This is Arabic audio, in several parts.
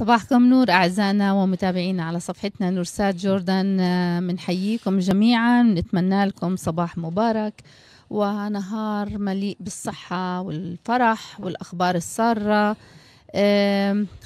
صباحكم نور أعزائنا ومتابعينا على صفحتنا نورسات جوردن بنحييكم جميعا نتمنى لكم صباح مبارك ونهار مليء بالصحة والفرح والأخبار السارة.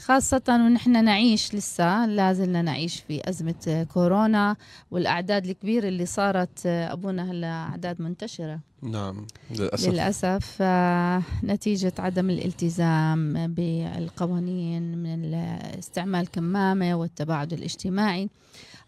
خاصة ونحن نعيش لسه لازلنا نعيش في أزمة كورونا والأعداد الكبيرة اللي صارت آه، أبونا هلا أعداد منتشرة. نعم للأسف. للأسف آه، نتيجة عدم الالتزام بالقوانين من ال- استعمال كمامة والتباعد الاجتماعي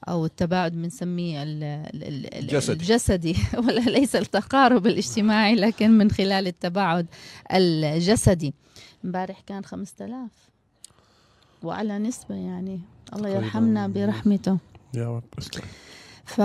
أو التباعد بنسميه ال- ال- ال- ال- جسدي. الجسدي. ولا ليس التقارب الاجتماعي لكن من خلال التباعد الجسدي. امبارح كان 5000 وعلى نسبة يعني الله. يرحمنا برحمته يا رب ف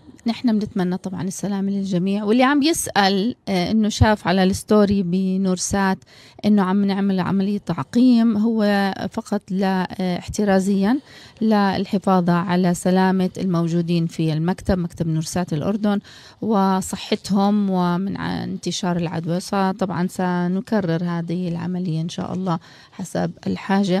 نحن بنتمنى طبعا السلامة للجميع. واللي عم يسأل آه، إنه شاف على الستوري بنورسات إنه عم نعمل عملية تعقيم هو فقط لا آه، احترازيا للحفاظ على سلامة الموجودين في المكتب مكتب نورسات الأردن وصحتهم ومن انتشار العدوى. طبعا سنكرر هذه العملية إن شاء الله حسب الحاجة.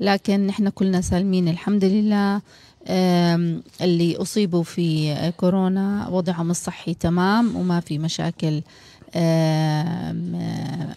لكن نحن كلنا سالمين الحمد لله. اللي أصيبوا في كورونا وضعهم الصحي تمام وما في مشاكل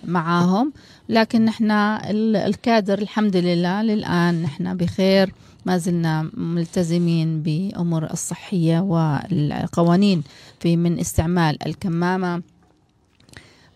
معاهم. لكن نحن ال- الكادر الحمد لله للآن نحن بخير. ما زلنا ملتزمين بأمور الصحية والقوانين في من استعمال الكمامة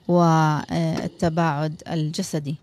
والتباعد الجسدي.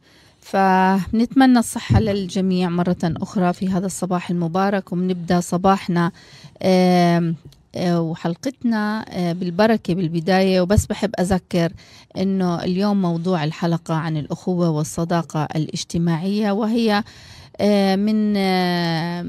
فنتمنى الصحة للجميع مرة أخرى في هذا الصباح المبارك وبنبدأ صباحنا آه، وحلقتنا آه، بالبركة بالبداية. وبس بحب أذكر أنه اليوم موضوع الحلقة عن الأخوة والصداقة الاجتماعية وهي آه، من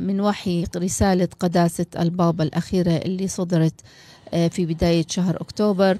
من وحي رسالة قداسة البابا الأخيرة اللي صدرت في بداية شهر أكتوبر.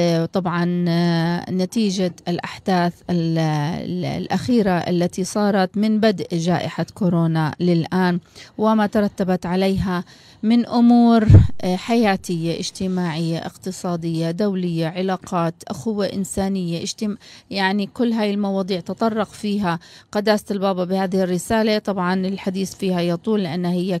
طبعا آه، نتيجة الأحداث ال- ال- الأخيرة التي صارت من بدء جائحة كورونا للآن وما ترتبت عليها من أمور آه، حياتية اجتماعية اقتصادية دولية علاقات أخوة إنسانية اجتماع يعني كل هاي المواضيع تطرق فيها قداسة البابا بهذه الرسالة. طبعا الحديث فيها يطول لأنها هي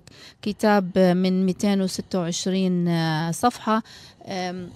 كتاب من 226 آه، صفحة. آه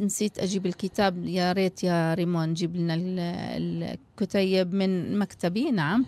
نسيت أجيب الكتاب. يا ريت يا ريمون جيب لنا ال- الكتيب من مكتبي. نعم.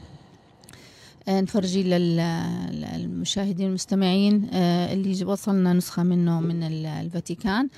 آه، نفرجي لل- للمشاهدين المستمعين آه، اللي وصلنا نسخة منه من ال- الفاتيكان.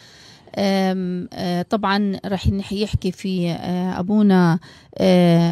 آه، طبعا راح يحكي في أبونا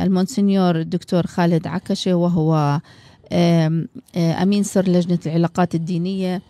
المونسنيور الدكتور خالد عكشة وهو أمين سر لجنة العلاقات الدينية.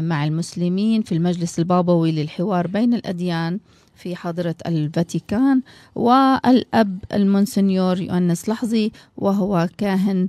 مع المسلمين في المجلس البابوي للحوار بين الأديان في حضرة الفاتيكان والأب المونسنيور يوأنس لحظي وهو كاهن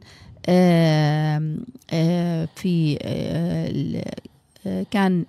آه، في آه، آه، كان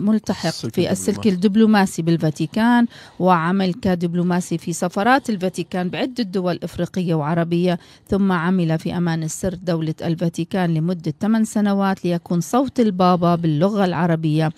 ملتحق في السلك الدبلوماسي. بالفاتيكان وعمل كدبلوماسي في سفارات الفاتيكان بعدة دول إفريقية وعربية ثم عمل في أمان السر دولة الفاتيكان لمدة 8 سنوات ليكون صوت البابا باللغة العربية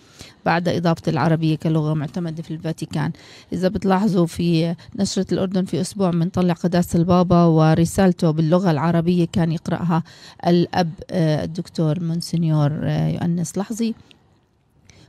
بعد إضافة العربية كلغة معتمدة في الفاتيكان. إذا بتلاحظوا في نشرة الأردن في أسبوع من طلع قداسة البابا ورسالته باللغة العربية كان يقرأها الأب آه، الدكتور مونسنيور آه، يؤنس لحظي.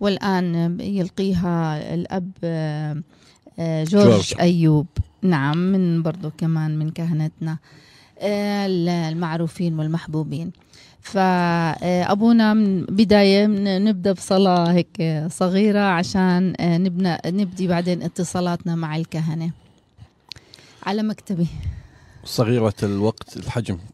والآن يلقيها الأب آه، جورج, أيوب. نعم من برضو كمان من كهنتنا. المعروفين والمحبوبين. فأبونا من بداية من- نبدأ بصلاة هيك صغيرة عشان آه، نبنى نبدي بعدين اتصالاتنا مع الكهنة. على مكتبي. صغيرة الوقت الحجم.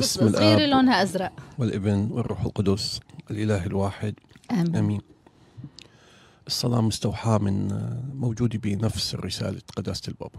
بسم صغيرة. لونها أزرق. والابن والروح القدس الإله الواحد. آمين. آمين. الصلاة مستوحاة من آه، موجود بنفس رسالة قداسة البابا.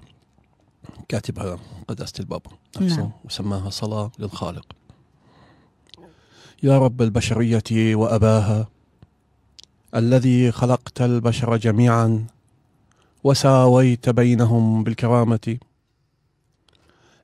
كاتبها قداسة البابا نفسه نعم. وسماها صلاة للخالق. يا رب البشرية وأباها الذي خلقت البشر جميعا وساويت بينهم بالكرامة.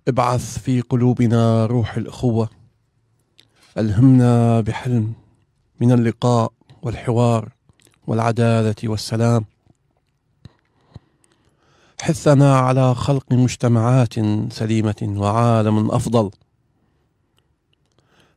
ابعث في قلوبنا روح الأخوة ألهمنا بحلم من اللقاء والحوار والعدالة والسلام. حثنا على خلق مجتمعات سليمة وعالم أفضل.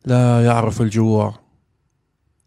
لا يعرف الجوع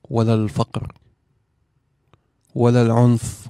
ولا الفقر ولا العنف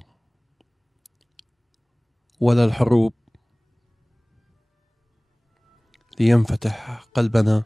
ولا الحروب. لينفتح قلبنا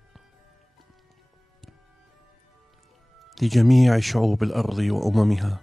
لجميع شعوب الأرض وأممها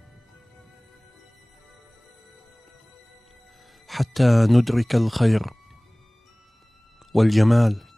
حتى ندرك الخير والجمال.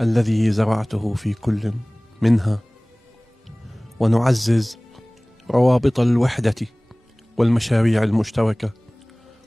الذي زرعته في كل منها ونعزز روابط الوحدة والمشاريع المشتركة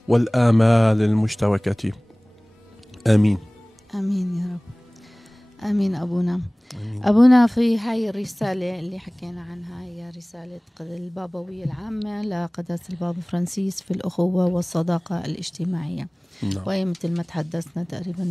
والآمال المشتركة. آمين. آمين يا رب. آمين أبونا. آمين. أبونا في هاي الرسالة اللي حكينا عنها هي رسالة قد- البابوية العامة لقداسة البابا فرانسيس في الأخوة والصداقة الاجتماعية. نعم. وهي مثل ما تحدثنا تقريبا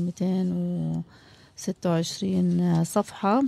226 صفحة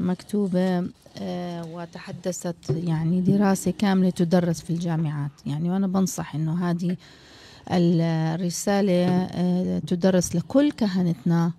مكتوبة آه، وتحدثت يعني دراسة كاملة تدرس في الجامعات. يعني وأنا بنصح إنه هذه الرسالة آه، تدرس لكل كهنتنا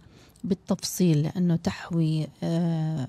بالتفصيل لأنه تحوي آه،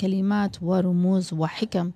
كلمات ورموز وحكم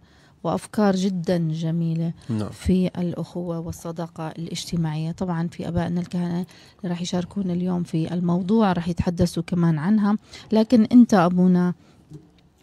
وأفكار جدا جميلة نعم. في الأخوة والصداقة الاجتماعية. طبعا في أبائنا الكهنة اللي راح يشاركونا اليوم في الموضوع راح يتحدثوا كمان عنها. لكن أنت أبونا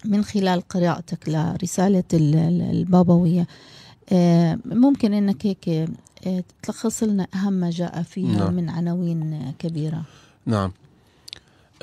من خلال قراءتك لرسالة ال- ال- البابوية آه، ممكن أنك هيك آه، تلخص لنا أهم ما جاء فيها نعم. من عناوين كبيرة. نعم.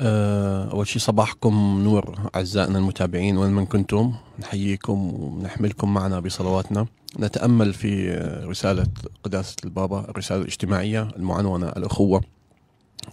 أول شيء صباحكم نور أعزائنا المتابعين وين من كنتم نحييكم ونحملكم معنا بصلواتنا. نتأمل في آه، رسالة قداسة البابا الرسالة الاجتماعية المعنونة الأخوة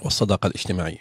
والصداقة الاجتماعية.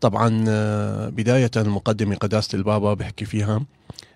طبعا آه، بداية مقدمة قداسة البابا بحكي فيها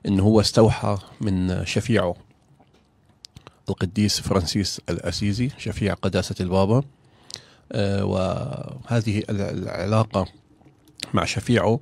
أنه هو استوحى من شفيعه القديس فرانسيس الأسيزي شفيع قداسة البابا. آه، وهذه ال- العلاقة مع شفيعه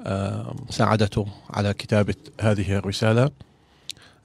آه، ساعدته على كتابة هذه الرسالة.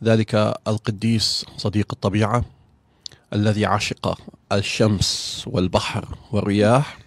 ذلك القديس صديق الطبيعة الذي عشق الشمس والبحر والرياح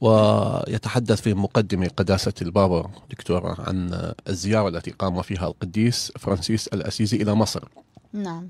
ويتحدث في مقدمة قداسة البابا دكتورة عن الزيارة التي قام فيها القديس فرانسيس الأسيزي إلى مصر. نعم.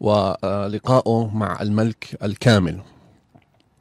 ولقائه مع الملك الكامل.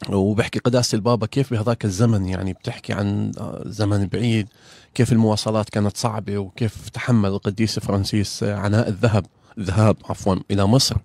وبحكي قداسة البابا كيف بهذاك الزمن يعني بتحكي عن زمن بعيد كيف المواصلات كانت صعبة وكيف تحمل القديس فرانسيس عناء الذهب الذهاب عفوا إلى مصر.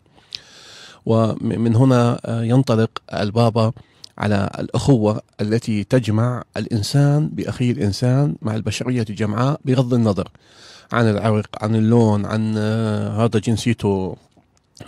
ومن هنا ينطلق البابا على الأخوة التي تجمع الإنسان بأخيه الإنسان مع البشرية جمعاء بغض النظر عن العرق عن اللون عن آه، هذا جنسيته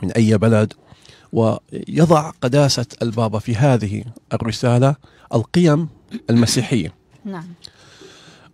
من أي بلد. ويضع قداسة البابا في هذه الرسالة القيم المسيحية. نعم.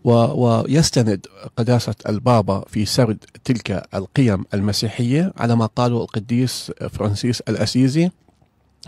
و ويستند قداسة البابا في سرد تلك القيم المسيحية على ما قاله القديس فرانسيس الأسيزي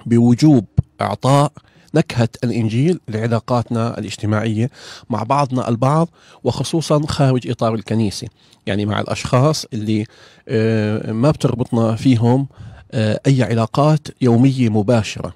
بوجوب إعطاء نكهة الإنجيل لعلاقاتنا الاجتماعية مع بعضنا البعض وخصوصا خارج إطار الكنيسة. يعني مع الأشخاص اللي آه، ما بتربطنا فيهم أي علاقات يومية مباشرة.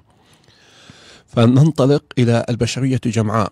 فننطلق إلى البشرية جمعاء.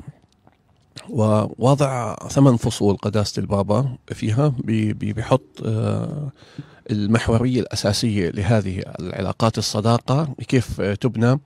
ووضع ثمان فصول قداسة البابا فيها بيحط آه، المحورية الأساسية لهذه العلاقات الصداقة كيف آه، تبنى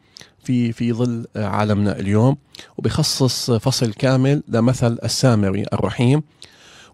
في في ظل آه، عالمنا اليوم. وبيخصص فصل كامل لمثل السامري الرحيم.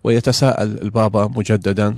ويتساءل البابا مجددا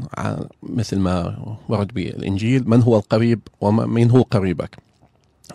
مثل ما ورد بالإنجيل من هو القريب ومن هو قريبك؟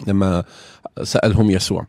لما سألهم يسوع.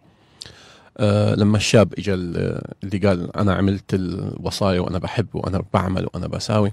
آه، لما الشاب اجى ال- اللي قال أنا عملت الوصايا وأنا بحب وأنا بعمل وأنا بساوي.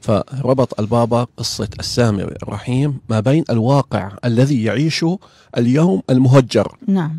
فربط البابا قصة السامري الرحيم ما بين الواقع الذي يعيشه اليوم المهجر. نعم.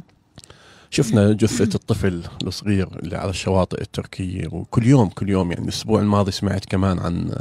شفنا جثة الطفل الصغير اللي على الشواطئ التركية وكل يوم كل يوم يعني الأسبوع الماضي سمعت كمان عن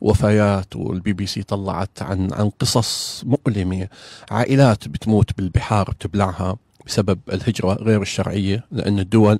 وفيات والبي بي سي طلعت عن عن قصص مؤلمة عائلات بتموت بالبحار بتبلعها بسبب الهجرة غير الشرعية لأن الدول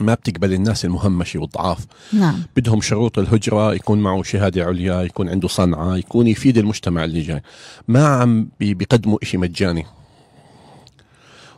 ما بتقبل الناس المهمشة والضعاف. نعم. بدهم شروط الهجرة يكون معه شهادة عليا يكون عنده صنعة يكون يفيد المجتمع اللي جاي. ما عم بي- بيقدموا إشي مجاني.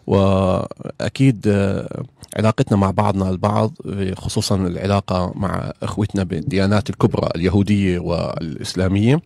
وأكيد آه، علاقتنا مع بعضنا البعض خصوصا العلاقة مع إخوتنا بالديانات الكبرى اليهودية والإسلامية.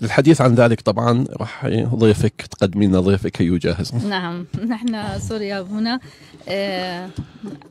للحديث عن ذلك طبعا راح ضيفك تقدمي لنا ضيفك هيو جاهز. نعم نحن سوريا هنا. آه،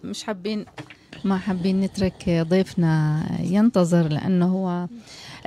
مش حابين ما حابين نترك ضيفنا ينتظر لأنه هو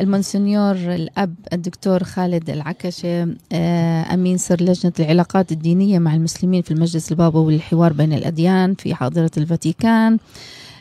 المونسنيور الأب الدكتور خالد العكشة آه، أمين سر لجنة العلاقات الدينية مع المسلمين في المجلس البابوي والحوار بين الأديان في حاضرة الفاتيكان.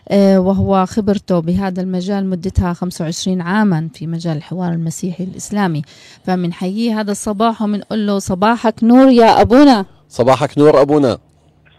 آه، وهو خبرته بهذا المجال مدتها 25 عاما في مجال الحوار المسيحي الإسلامي. فمنحييه هذا الصباح ومنقول له صباحك نور يا أبونا. صباحك نور أبونا.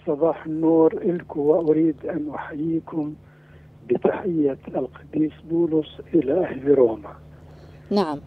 صباح النور لكم وأريد أن أحييكم بتحية القديس بولس إلى أهل روما. نعم.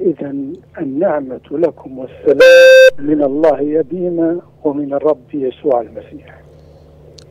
إذا النعمة لكم والسلام من الله يبينا ومن الرب يسوع المسيح.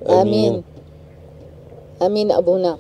آمين. آمين. أبونا.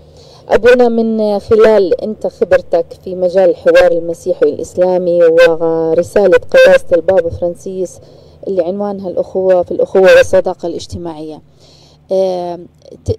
أبونا من خلال أنت خبرتك في مجال الحوار المسيحي الإسلامي ورسالة قداسة البابا فرانسيس اللي عنوانها الأخوة في الأخوة والصداقة الاجتماعية.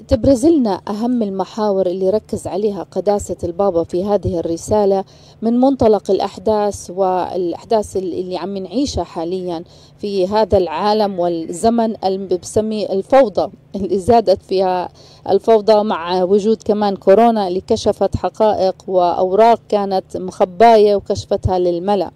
تبرز لنا أهم المحاور اللي ركز عليها قداسة البابا في هذه الرسالة من منطلق الأحداث والأحداث اللي عم نعيشها حاليا في هذا العالم والزمن اللي بسميه الفوضى اللي زادت فيها الفوضى مع وجود كمان كورونا اللي كشفت حقائق وأوراق كانت مخباية وكشفتها للملأ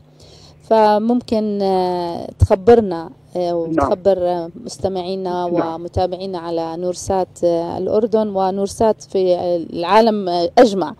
فممكن آه، تخبرنا. وتخبر مستمعينا نعم. ومتابعينا على نورسات آه، الأردن ونورسات في العالم أجمع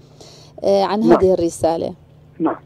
عن نعم. هذه الرسالة. نعم.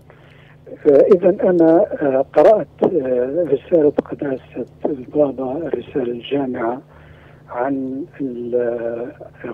إذا أنا قرأت رسالة قداسة البابا الرسالة الجامعة عن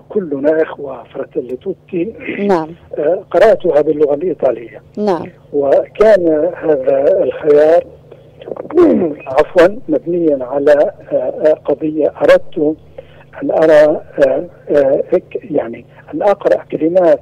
كلنا إخوة فراتيلي توتي. نعم. قرأتها باللغة الإيطالية. نعم. وكان هذا الخيار عفوا مبنيا على قضية أردت أن أرى يعني أن أقرأ كلمات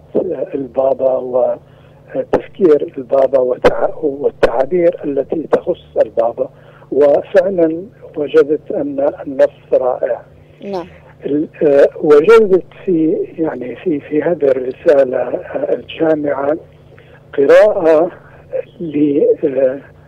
البابا وتفكير البابا والتعابير التي تخص البابا. وفعلا وجدت أن النص رائع. نعم. وجدت في يعني في في هذه الرسالة الجامعة قراءة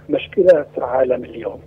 لمشكلات عالم اليوم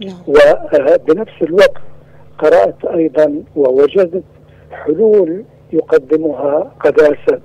نعم. وبنفس الوقت قرأت أيضا ووجدت حلول يقدمها قداسة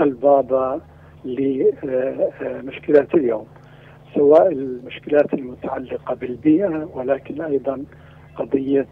البابا لمشكلات اليوم سواء المشكلات المتعلقة بالبيئة ولكن أيضا قضية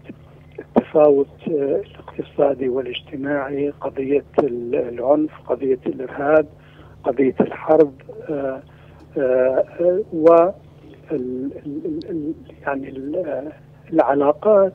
التفاوت الاقتصادي والاجتماعي قضية العنف قضية الإرهاب قضية الحرب آه، و يعني العلاقات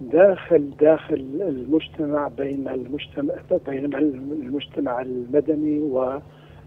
داخل داخل المجتمع بين المجتمع بين المجتمع المدني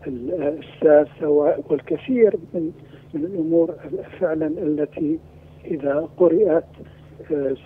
والساسه والكثير من من الأمور فعلا التي إذا قرأت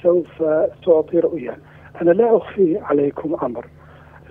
سوف تعطي رؤية. أنا لا أخفي عليكم أمر.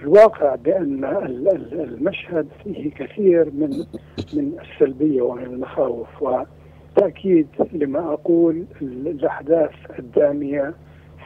الواقع بأن المشهد فيه كثير من من السلبية ومن المخاوف وتأكيد لما أقول الأحداث الدامية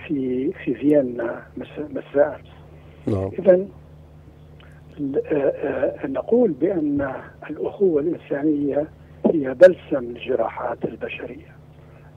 في في فيينا مساء نعم. اذا نقول بأن الأخوة الإنسانية هي بلسم الجراحات البشرية.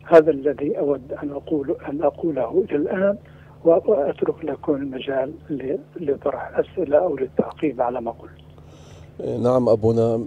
هذا الذي أود أن أقول أن أقوله إلى الآن. وأترك لكم المجال لطرح أسئلة أو للتعقيب على ما قلت. نعم أبونا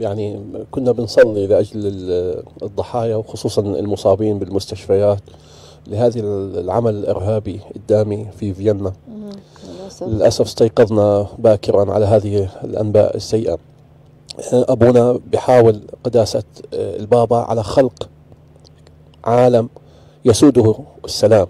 يعني كنا بنصلي لأجل الضحايا وخصوصا المصابين بالمستشفيات لهذه العمل الإرهابي الدامي في فيينا. للأسف استيقظنا باكرا على هذه الأنباء السيئة. أبونا بحاول قداسة البابا على خلق عالم يسوده السلام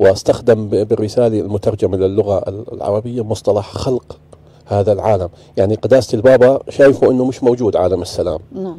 واستخدم بالرسالة المترجمة للغة العربية مصطلح خلق هذا العالم. يعني قداسة البابا شايفه أنه مش موجود عالم السلام. نعم.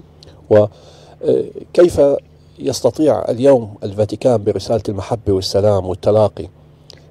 وكيف آه، يستطيع اليوم الفاتيكان برسالة المحبة والسلام والتلاقي؟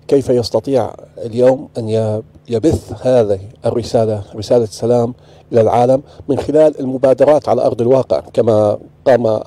كيف يستطيع اليوم أن يبث هذه الرسالة رسالة السلام إلى العالم من خلال المبادرات على أرض الواقع كما قام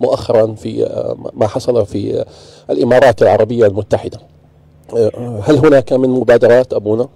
مؤخرا في ما حصل في الإمارات العربية المتحدة. هل هناك من مبادرات أبونا؟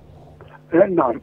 نعم.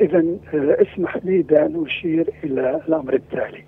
إذا اسمح لي بأن أشير إلى الأمر التالي.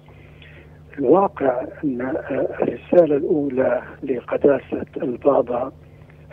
الواقع أن الرسالة الأولى لقداسة البابا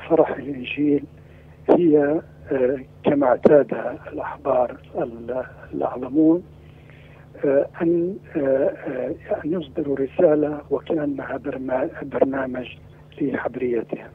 فرح الإنجيل هي كما اعتادها الأحبار الأعلمون أن أن يصدروا رسالة وكأنها برنامج لحبريتها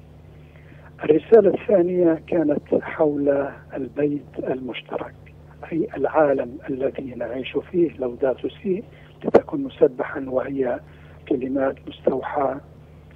الرسالة الثانية كانت حول البيت المشترك أي العالم الذي نعيش فيه لوداتو سي لتكن مسبحا وهي كلمات مستوحاة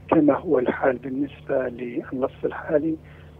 كما هو الحال بالنسبة للنص الحالي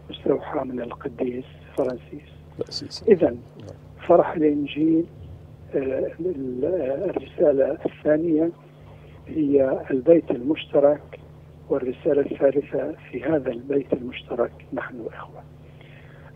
مستوحى من القديس فرانسيس. إذا فرح الإنجيل آه، الرسالة الثانية هي البيت المشترك والرسالة الثالثة في هذا البيت المشترك نحن إخوة.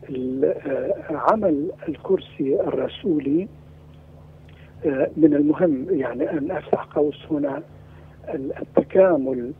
آه، عمل الكرسي الرسولي آه، من المهم يعني أن أفتح قوس هنا التكامل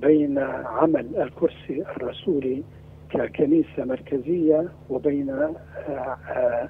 بين عمل الكرسي الرسولي ككنيسة مركزية وبين آه،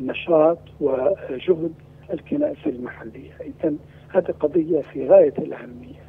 النشاط وجهد الكنائس المحلية. إذا هذه قضية في غاية الأهمية.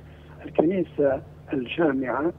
الكنيسة الجامعة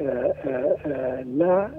آه، آه، آه، لا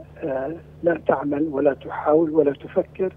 لا تعمل ولا تحاول ولا تفكر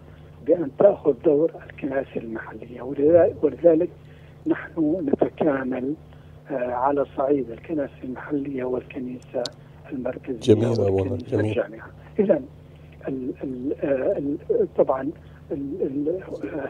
بأن تأخذ دور الكنائس المحلية. ولذلك نحن نتكامل على صعيد الكنائس المحلية والكنيسة المركزية جميل والكنيسة جميل. الجامعة. إذا طبعا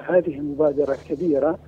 هذه مبادرة كبيرة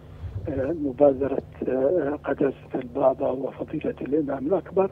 مبادرة قداسة البابا وفضيلة الإمام الأكبر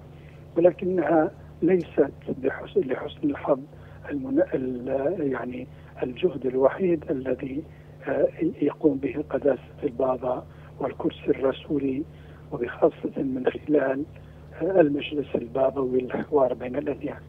ولكنها ليست لحسن الحظ المن... يعني الجهد الوحيد الذي يقوم به قداسة البابا والكرسي الرسولي وبخاصة من خلال المجلس البابوي الحوار بين الأديان.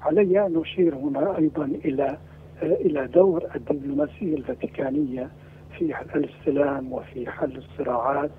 علي أن أشير هنا أيضا إلى إلى دور الدبلوماسية الفاتيكانية في الاستلام وفي حل الصراعات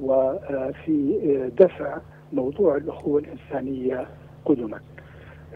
وفي دفع موضوع الأخوة الإنسانية قدما.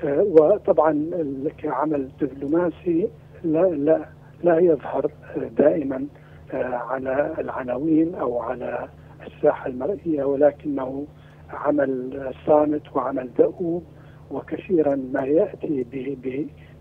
وطبعا كعمل دبلوماسي لا لا لا يظهر دائما على العناوين أو على الساحة المرئية ولكنه عمل صامت وعمل دؤوب وكثيرا ما يأتي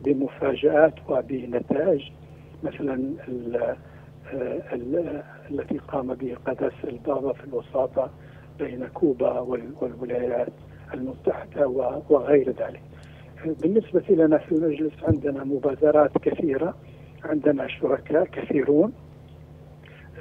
بمفاجآت وبنتائج مثلا التي قام به قدس البابا في الوساطة بين كوبا والولايات المتحدة وغير ذلك. بالنسبة لنا في المجلس عندنا مبادرات كثيرة عندنا شركاء كثيرون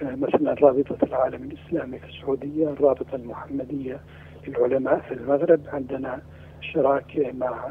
مثلا رابطة العالم الإسلامي في السعودية الرابطة المحمدية للعلماء في المغرب عندنا شراكة مع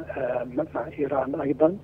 مع إيران أيضا.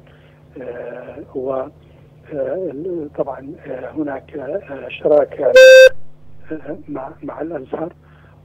و طبعا هناك شراكه مع مع الازهر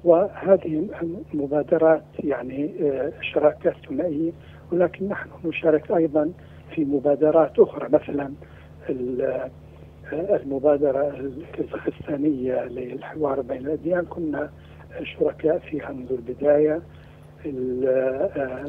وهذه مبادرات يعني شراكات ثنائيه ولكن نحن نشارك أيضا في مبادرات أخرى مثلا المبادرة الكازاخستانية للحوار بين الأديان. كنا شركاء فيها منذ البداية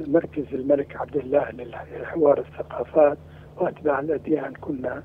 مركز الملك عبد الله للحوار الثقافات وأتباع الأديان كنا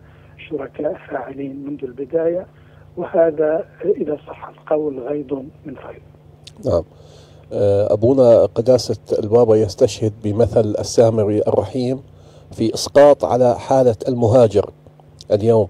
شركاء فاعلين منذ البداية وهذا إذا صح القول غيض من فيض. نعم. آه، أبونا قداسة البابا يستشهد بمثل السامري الرحيم في إسقاط على حالة المهاجر اليوم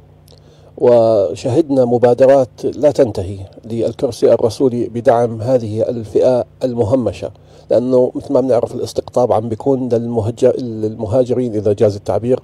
وشهدنا مبادرات لا تنتهي للكرسي الرسولي بدعم هذه الفئة المهمشة لأنه مثل ما بنعرف الاستقطاب عم بيكون للمهاجرين إذا جاز التعبير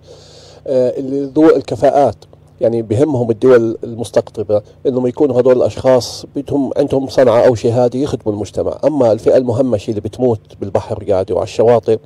آه، ذو الكفاءات. يعني بهمهم الدول المستقطبة إنهم يكونوا هذول الأشخاص بدهم عندهم صنعة أو شهادة يخدموا المجتمع. أما الفئة المهمشة اللي بتموت بالبحر قاعدة وعلى الشواطئ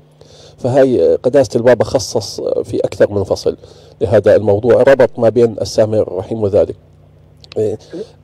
فهي قداسة البابا خصص في أكثر من فصل لهذا الموضوع. ربط ما بين السامر الرحيم وذلك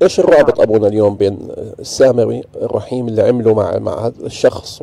إيش الرابط أبونا اليوم بين السامري الرحيم اللي عمله مع مع هذا الشخص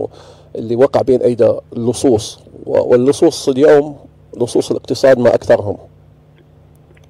اللي وقع بين أيدي اللصوص واللصوص اليوم لصوص الاقتصاد ما أكثرهم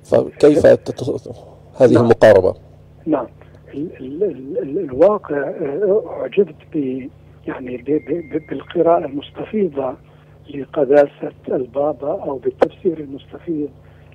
فكيف هذه نعم. المقاربة؟ نعم ال ال ال الواقع آه، أعجبت ب يعني بالقراءة المستفيضة لقداسة البابا أو بالتفسير المستفيض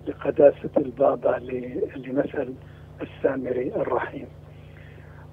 لقداسة البابا لمثل السامري الرحيم.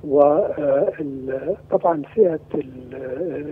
وطبعا فئة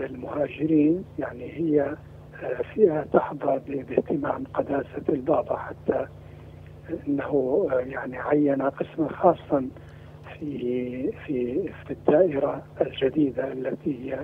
المهاجرين يعني هي فئة تحظى باهتمام قداسة البابا حتى إنه يعني عين قسما خاصا في في في الدائرة الجديدة التي هي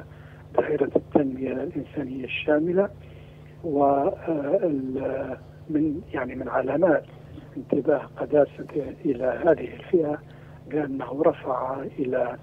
دائرة التنمية الإنسانية الشاملة. و من يعني من علامات انتباه قداسته إلى هذه الفئة بأنه رفع إلى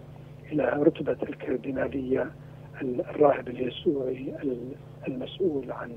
إلى رتبة الكاردينالية الراهب اليسوعي المسؤول عن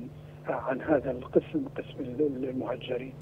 عن هذا القسم قسم المهجرين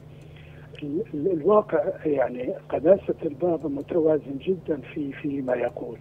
الواقع يعني قداسة البابا متوازن جدا في فيما يقول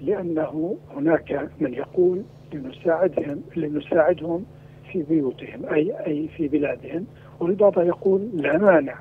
لأنه هناك من يقول لنساعدهم لنساعدهم في بيوتهم أي أي في بلادهم والبابا يقول لا مانع.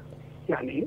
يعني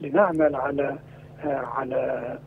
لنعمل على على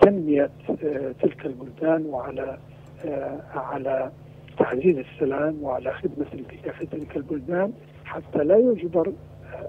تنمية تلك البلدان وعلى على تعزيز السلام وعلى خدمة تلك البلدان حتى لا يجبر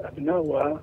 أبناؤها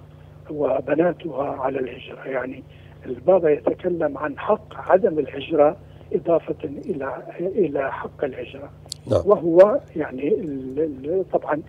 وبناتها على الهجرة يعني البابا يتكلم عن حق عدم الهجرة إضافة إلى إلى حق الهجرة نعم. وهو يعني طبعا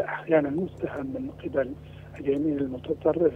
أحيانا متهم من قبل اليمين المتطرف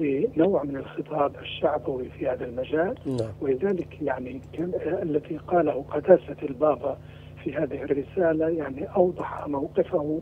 بنوع من الخطاب الشعبوي في هذا المجال. نعم. ولذلك يعني كان الذي قاله قداسة البابا في هذه الرسالة يعني أوضح موقفه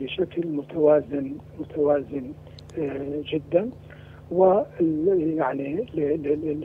بشكل متوازن متوازن آه، جدا. ويعني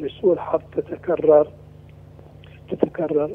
لسوء الحظ تتكرر تتكرر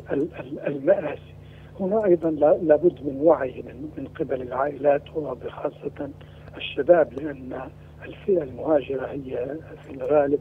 المآسي. هنا أيضا لابد من وعي من قبل العائلات وبخاصه الشباب لأن الفئة المهاجرة هي في الغالب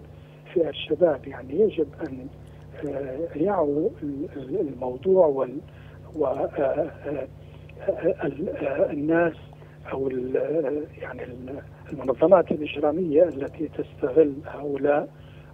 فئة الشباب. يعني يجب أن آه، يعوا الموضوع وال والناس آه، أو يعني المنظمات الإجرامية التي تستغل هؤلاء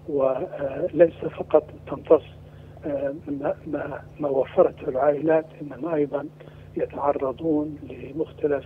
وليس فقط تمتص آه، ما, ما وفرته العائلات إنما أيضا يتعرضون لمختلف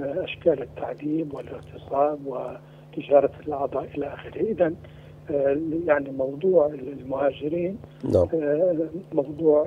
آه، أشكال التعذيب والاغتصاب وتجارة الأعضاء إلى آخره إذا آه، يعني موضوع المهاجرين نعم. موضوع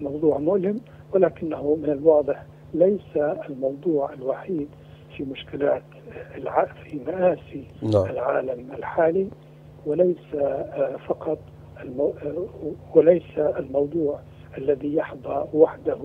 موضوع مؤلم ولكنه من الواضح ليس الموضوع الوحيد في مشكلات في مآسي نعم. العالم الحالي وليس آه، فقط. آه، وليس الموضوع الذي يحظى وحده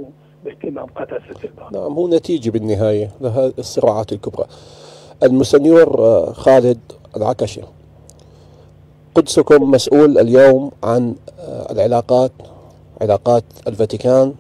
باهتمام قداسة الباب نعم هو نتيجة بالنهاية لهذه الصراعات الكبرى. المسنيور آه، خالد العكشي. قدسكم مسؤول اليوم عن العلاقات علاقات الفاتيكان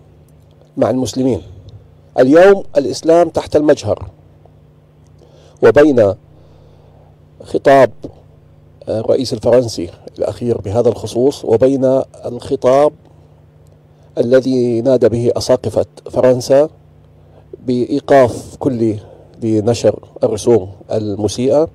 مع المسلمين. اليوم الإسلام تحت المجهر وبين خطاب الرئيس الفرنسي الأخير بهذا الخصوص وبين الخطاب الذي نادى به أساقفة فرنسا بإيقاف كل لنشر الرسوم المسيئة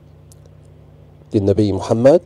للنبي محمد.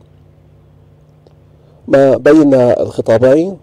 ما بين الخطابين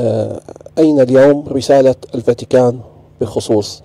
آه، أين اليوم رسالة الفاتيكان بخصوص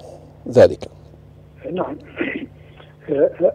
ذلك؟ نعم.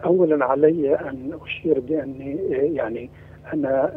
اولا علي أن أشير بأني يعني أنا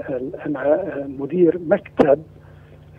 أنا مدير مكتب آه،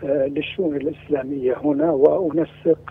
للشؤون الإسلامية هنا وانسق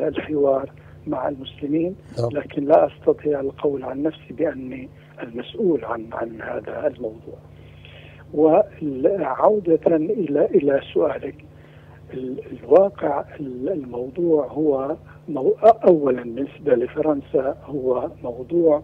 الحوار مع المسلمين نعم. لكن لا أستطيع القول عن نفسي بأني المسؤول عن عن هذا الموضوع. وعودة إلى إلى سؤالك الواقع الموضوع هو أولا بالنسبة لفرنسا هو موضوع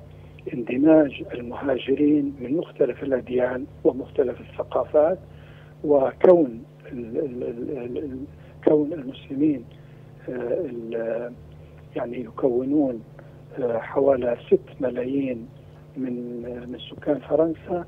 اندماج المهاجرين من مختلف الأديان ومختلف الثقافات وكون كون المسلمين آه، يعني يكونون آه، حوالي 6 ملايين من من سكان فرنسا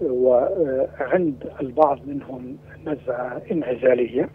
وعند البعض منهم نزعة انعزالية.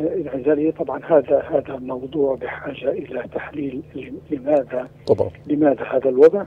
الانعزاليه طبعا هذا هذا موضوع بحاجة إلى تحليل لماذا؟ طبعا. لماذا هذا الوضع؟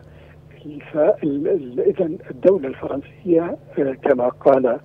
إذا الدولة الفرنسية كما قال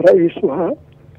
رئيسها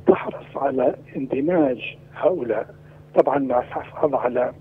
تحرص على اندماج هؤلاء. طبعا مع الحفاظ على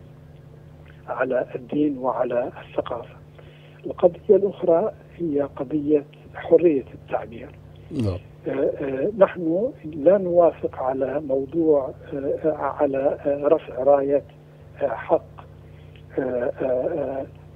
على الدين وعلى الثقافة. القضية الأخرى هي قضية حرية التعبير. نعم. نحن لا نوافق على موضوع على رفع راية حق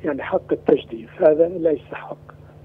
يعني حق التجديد. هذا ليس حق.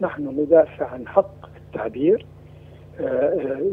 نحن ندافع عن حق التعبير.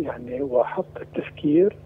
يعني وحق التفكير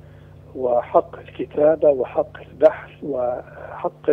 وحق الكتابة وحق البحث وحق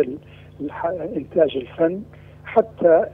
إنتاج الفن حتى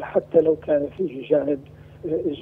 حتى لو كان فيه جانب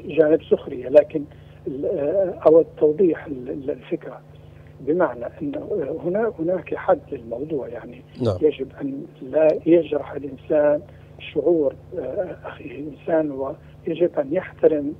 جانب سخرية لكن أود توضيح الفكرة بمعنى أن هنا هناك حد للموضوع يعني نعم. يجب أن لا يجرح الإنسان شعور أخيه الإنسان ويجب أن يحترم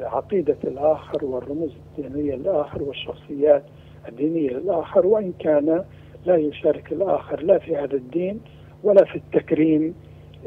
عقيدة الآخر والرموز الدينية للآخر والشخصيات الدينية للآخر وإن كان لا يشارك الآخر لا في هذا الدين ولا في التكريم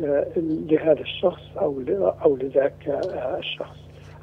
آه، لهذا الشخص أو أو لذاك آه، الشخص.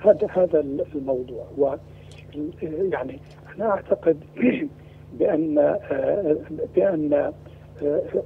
هذا هذا الموضوع. و يعني أنا أعتقد بأن آه، بأن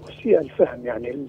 أسيء الفهم. يعني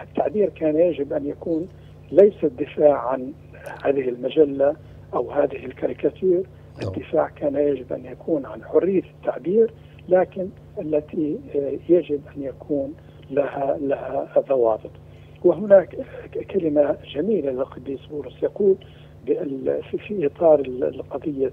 التعبير كان يجب أن يكون ليس الدفاع عن هذه المجلة أو هذه الكاريكاتير نعم. الدفاع كان يجب أن يكون عن حرية التعبير لكن التي آه، يجب أن يكون لها لها ضوابط وهناك كلمة جميلة للقديس بولس يقول في إطار قضية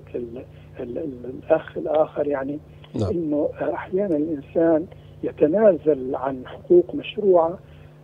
الأخ الآخر يعني نعم. أنه أحيانا الإنسان يتنازل عن حقوق مشروعة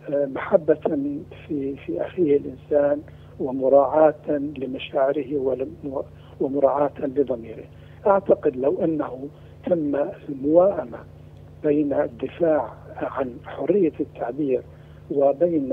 آه، محبة في في أخيه الإنسان ومراعاة لمشاعره ومراعاة لضميره. أعتقد لو أنه تم المواءمة بين الدفاع عن حرية التعبير وبين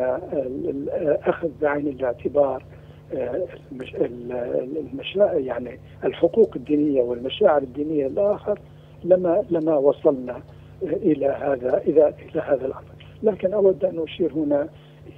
الأخذ بعين الاعتبار آه، المشا... يعني الحقوق الدينية والمشاعر الدينية الآخر لما لما وصلنا إلى هذا إلى إلى هذا الأمر. لكن أود أن أشير هنا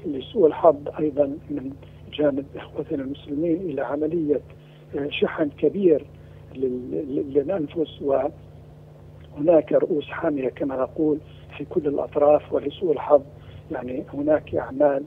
لسوء الحظ أيضا من جانب إخوتنا المسلمين إلى عملية شحن كبير للأنفس وهناك رؤوس حامية كما نقول في كل الأطراف ولسوء الحظ. يعني هناك أعمال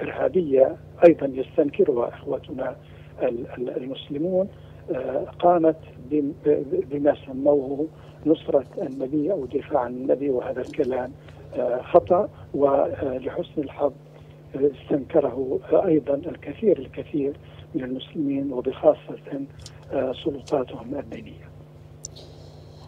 إرهابية أيضا يستنكرها إخوتنا المسلمون. قامت بما سموه نصرة النبي أو دفاع عن النبي وهذا الكلام خطأ. ولحسن الحظ استنكره أيضا الكثير الكثير من المسلمين وبخاصة آه، سلطاتهم الدينية.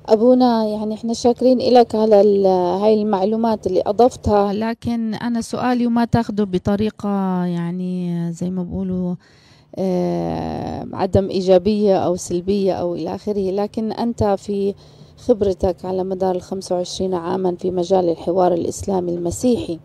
أبونا يعني إحنا شاكرين لك على هاي المعلومات اللي أضفتها. لكن أنا سؤالي وما تاخده بطريقة يعني زي ما بقولوا آه، عدم إيجابية أو سلبية أو إلى آخره. لكن أنت في خبرتك على مدار ال 25 عاما في مجال الحوار الإسلامي المسيحي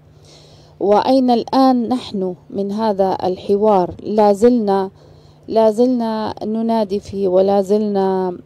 وأين الآن نحن من هذا الحوار؟ لا زلنا لا زلنا ننادي فيه ولا زلنا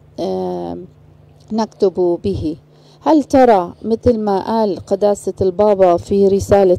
نكتب به. هل ترى مثل ما قال قداسة البابا في رسالة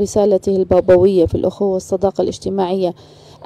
رسالته البابوية في الأخوة والصداقة الاجتماعية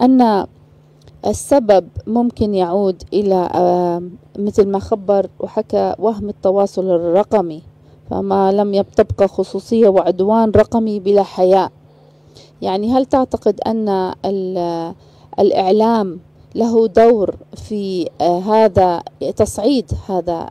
أن السبب ممكن يعود إلى مثل ما خبر وحكى وهم التواصل الرقمي؟ فما لم تبقى خصوصية وعدوان رقمي بلا حياء. يعني هل تعتقد أن الإعلام له دور في آه، هذا تصعيد هذا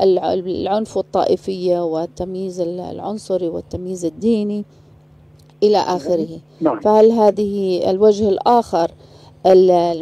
العنف والطائفية والتمييز العنصري والتمييز الديني إلى آخره؟ نعم. فهل هذه الوجه الآخر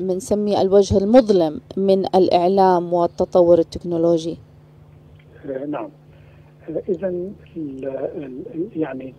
بنسميه الوجه المظلم من الإعلام والتطور التكنولوجي؟ نعم. إذا يعني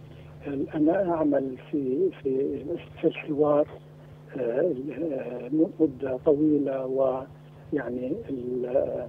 أنا أعمل في في في الحوار آه، مدة طويلة ويعني آه،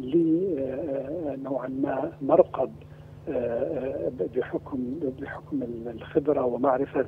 لي آه، نوعا ما مرقب بحكم بحكم الخبرة ومعرفة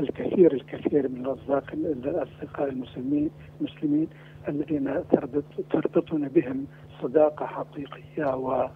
الكثير الكثير من الاصدقاء الأصدقاء المسلمين المسلمين الذين تربط تربطنا بهم صداقة حقيقية و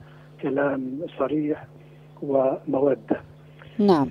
كلام صريح ومودة. نعم.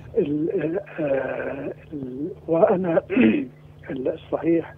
وأنا الصحيح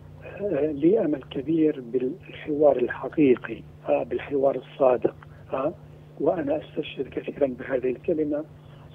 لي أمل كبير بالحوار الحقيقي بالحوار الصادق وأنا أستشهد كثيرا بهذه الكلمة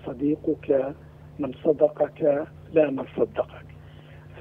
صديقك من صدقك لا من صدقك.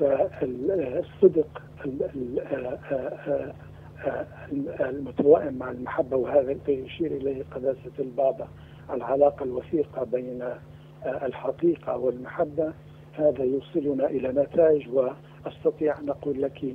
فالصدق المتوائم مع المحبة وهذا يشير إليه قداسة البابا العلاقة الوثيقة بين الحقيقة والمحبة. هذا يوصلنا إلى نتائج وأستطيع أن أقول لك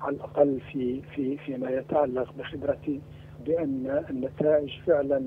على الأقل في في فيما يتعلق بخبرتي بأن النتائج فعلا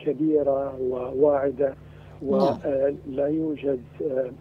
كبيرة وواعدة ولا يوجد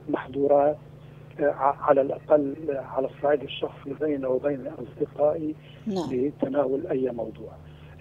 محظورات على الأقل على الصعيد الشخصي بيني وبين أصدقائي نعم. لتناول أي موضوع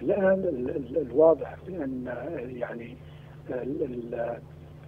الآن الواضح بأن يعني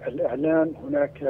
الإعلام هناك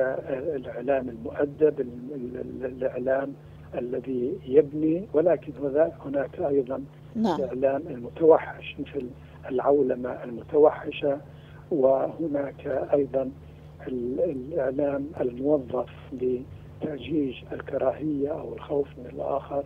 الإعلام المؤدب الإعلام الذي يبني ولكن هناك أيضا نعم. الإعلام المتوحش مثل العولمة المتوحشة وهناك أيضا الإعلام الموظف لتأجيج الكراهية أو الخوف من الآخر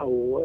أو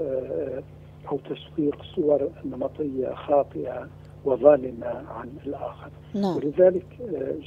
أو تسويق صور نمطية خاطئة وظالمة عن الآخر نعم. ولذلك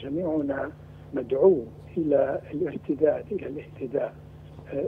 جميعنا مدعو إلى الاهتداء إلى الاهتداء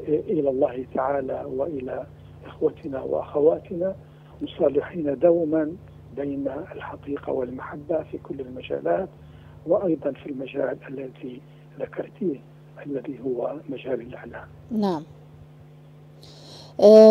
إلى الله تعالى وإلى إخوتنا وأخواتنا مصالحين دوما بين الحقيقة والمحبة في كل المجالات وأيضا في المجال الذي ذكرتيه الذي هو مجال الإعلام نعم.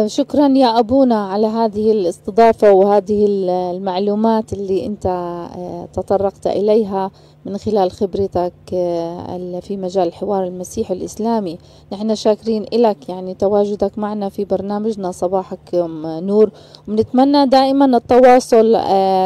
شكرا يا أبونا على هذه الاستضافة وهذه المعلومات اللي أنت آه، تطرقت إليها من خلال خبرتك آه، في مجال الحوار المسيحي الإسلامي. نحن شاكرين لك يعني تواجدك معنا في برنامجنا صباحك نور. ونتمنى دائما التواصل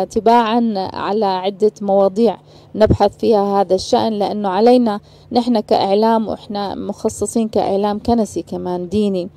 تباعا على عدة مواضيع نبحث فيها هذا الشأن لأنه علينا نحن كإعلام وإحنا مخصصين كإعلام كنسي كمان ديني.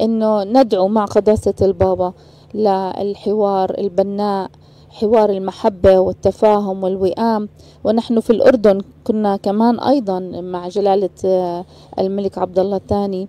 إنه ندعو مع قداسة البابا للحوار البناء حوار المحبة والتفاهم والوئام. ونحن في الأردن كنا كمان أيضا مع جلالة آه، الملك عبد الله الثاني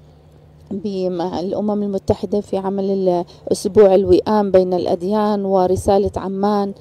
بالأمم المتحدة في عمل أسبوع الوئام بين الأديان ورسالة عمان.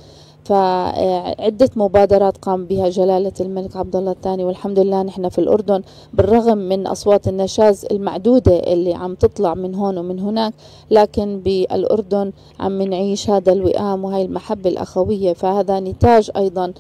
فعدة مبادرات قام بها جلالة الملك عبد الله الثاني والحمد لله نحن في الأردن بالرغم من أصوات النشاز المعدودة اللي عم تطلع من هون ومن هناك لكن بالأردن عم نعيش هذا الوئام وهي المحبة الأخوية. فهذا نتاج أيضا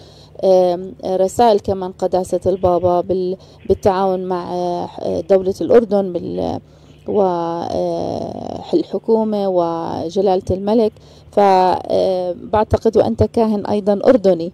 رسائل كمان قداسة البابا بالتعاون مع دولة الأردن بال والحكومة وجلالة الملك. فبعتقد وأنت كاهن أيضا أردني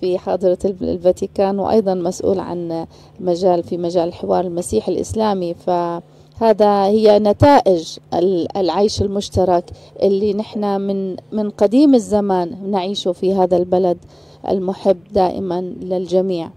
في حاضرة الفاتيكان وأيضا مسؤول عن مجال في مجال الحوار المسيحي الإسلامي. فهذا هي نتائج العيش المشترك اللي نحن من من قديم الزمان نعيشه في هذا البلد المحب دائما للجميع.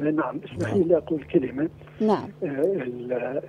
نعم اسمحي لي أقول كلمة. نعم. آه، آه،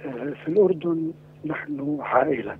في الأردن نحن عائلة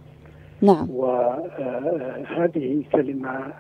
نعم. وهذه كلمة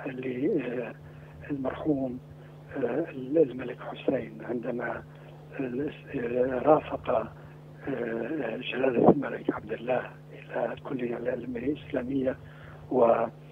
للمرحوم الملك حسين عندما رافق جلالة الملك عبد الله إلى الكلية العلمية الإسلامية وعبأ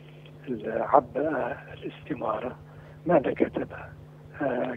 الاستمارة. ماذا كتب؟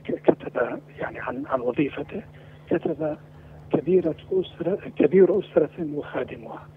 كتب يعني عن عن وظيفته. كتب كبيرة أسرة كبير أسرة وخادمها.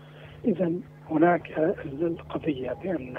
إذا هناك القضية بأن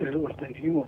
الأردنيون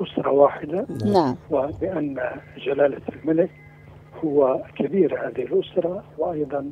أسرة واحدة نعم. وبأن جلالة الملك هو كبير هذه الأسرة وأيضا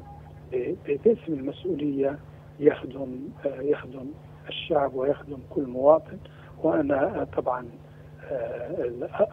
باسم المسؤولية يخدم يخدم الشعب ويخدم كل مواطن. وأنا طبعا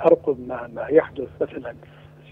أرقب ما ما يحدث مثلا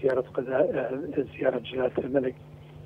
زيارة زيارة جلالة الملك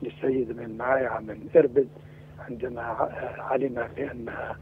للسيد من معايا من إربد عندما علم بأنها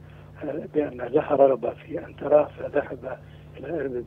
بأن لها رغبة في أن تراه فذهب إلى إربد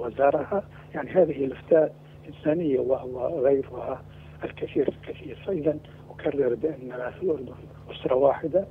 وزارها. يعني هذه لفتات إنسانية وغيرها الكثير الكثير. فإذا أكرر بأننا في الأردن أسرة واحدة.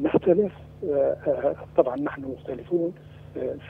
نختلف طبعا نحن مختلفون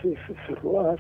في في الرؤى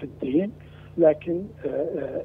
في الدين لكن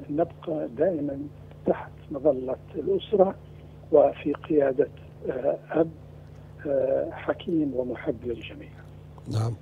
نبقى دائما تحت مظلة الأسرة وفي قيادة أب حكيم ومحب للجميع. نعم.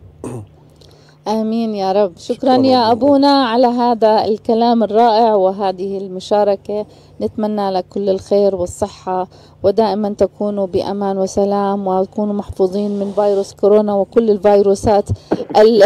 آمين يا رب. شكرا يا أبونا على هذا الكلام الرائع وهذه المشاركة. نتمنى لك كل الخير والصحة ودائما تكونوا بأمان وسلام وتكونوا محفوظين من فيروس كورونا وكل الفيروسات ال...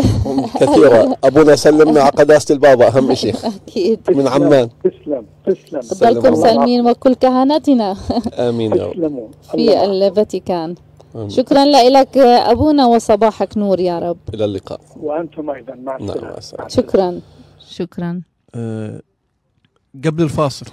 كثيرة. أبونا سلمنا على قداسة البابا أهم شيء أكيد. من عمان. تسلم تسلم. تفضلكم سالمين وكل كهنتنا. آمين يا رب. في الفاتيكان شكرا لك أبونا وصباحك نور يا رب. إلى اللقاء. وأنتم أيضا مع السلامة. نعم شكرا. شكرا. أه قبل الفاصل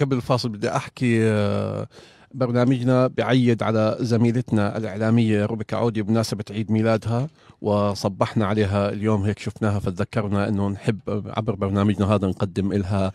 قبل الفاصل بدي أحكي أه برنامجنا بعيد على زميلتنا الإعلامية روبيكا عودي بمناسبة عيد ميلادها وصبحنا عليها اليوم هيك شفناها فتذكرنا أنه نحب عبر برنامجنا هذا نقدم لها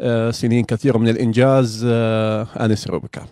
أه سنين كثيرة من الإنجاز آنس روبيكا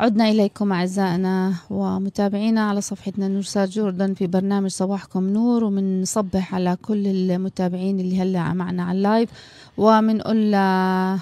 عدنا إليكم أعزائنا ومتابعينا على صفحتنا نورسات جوردن في برنامج صباحكم نور ومنصبح على كل المتابعين اللي هلأ معنا على اللايف ومنقول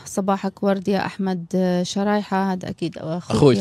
صباحك ورد يا أحمد شرايحة هذا أكيد أخوي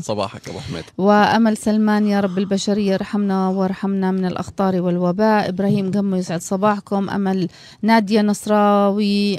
صباحك أبو أحمد. وأمل سلمان يا رب البشرية رحمنا وارحمنا من الأخطار والوباء. إبراهيم قمو يسعد صباحكم. أمل نادية نصراوي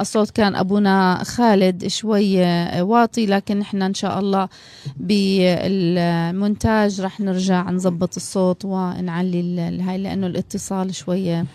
الصوت كان أبونا خالد شوي واطي لكن إحنا إن شاء الله بالمونتاج رح نرجع نظبط الصوت ونعلي هاي لأنه الاتصال شوية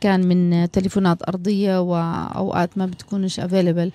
كان من تليفونات أرضية وأوقات ما بتكونش available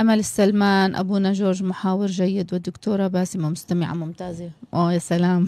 أمل السلمان أبونا جورج محاور جيد والدكتورة باسمة مستمعة ممتازة. أوه يا سلام.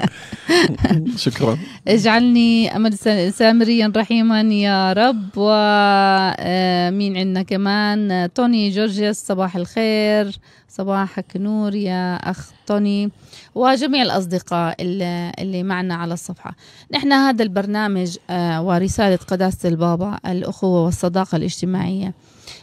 شكرا. اجعلني أمل سامريا رحيما يا رب. ومين عندنا كمان؟ توني جورجيس صباح الخير. صباحك نور يا أخ توني وجميع الأصدقاء اللي, معنا على الصفحة. نحن هذا البرنامج آه ورسالة قداسة البابا الأخوة والصداقة الاجتماعية.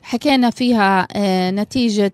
حكينا فيها آه نتيجة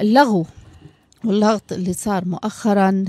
اللغو واللغط اللي صار مؤخرا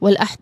والأحد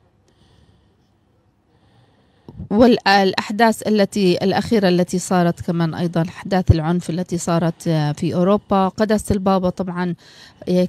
والأحداث التي الأخيرة التي صارت كمان أيضا أحداث العنف التي صارت في أوروبا قداسة البابا طبعا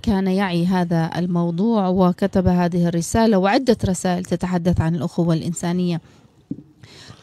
كان يعي هذا الموضوع وكتب هذه الرسالة وعدة رسائل تتحدث عن الأخوة الإنسانية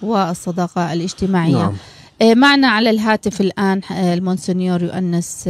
والصداقة الاجتماعية نعم. معنا على الهاتف الآن المونسنيور يؤنس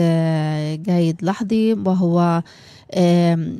قايد لحظي وهو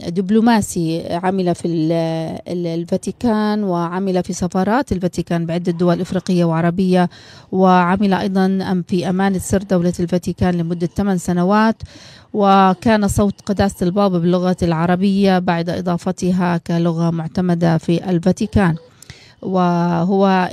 دبلوماسي عمل في الفاتيكان وعمل في سفارات الفاتيكان بعدة دول إفريقية وعربية وعمل أيضا في أمانة سر دولة الفاتيكان لمدة 8 سنوات. وكان صوت قداسة البابا باللغة العربية بعد إضافتها كلغة معتمدة في الفاتيكان. وهو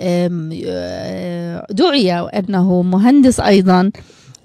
دعي أنه مهندس أيضا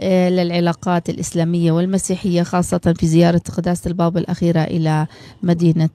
للعلاقات الإسلامية والمسيحية خاصة في زيارة قداسة البابا الأخيرة إلى مدينة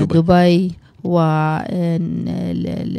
دبي, دبي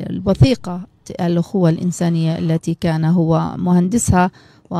والوثيقة الأخوة الإنسانية التي كان هو مهندسها و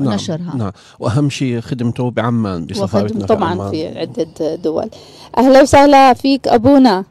ونشرها نعم, نعم. وأهم شيء خدمته بعمان بسفارتنا طبعا في, عمان. في عدة دول. أهلا وسهلا فيك أبونا.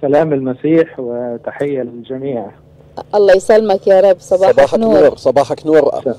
سلام المسيح وتحية للجميع. الله يسلمك يا رب. صباحك, صباحك نور. نور. صباحك نور.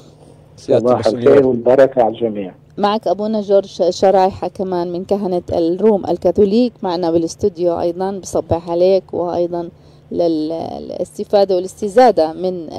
صباح الخير والبركة على الجميع. معك أبونا جورج شرايحة كمان من كهنة الروم الكاثوليك. معنا بالاستوديو أيضا. بصبح عليك. وأيضا للاستفادة والاستزادة من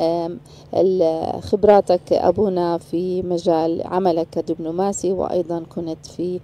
خبراتك أبونا في مجال عملك كدبلوماسي. وأيضا كنت في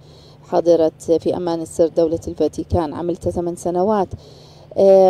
حاضرة في أمان السر دولة الفاتيكان. عملت ثمان سنوات.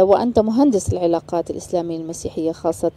وأنت مهندس العلاقات الإسلامية المسيحية خاصة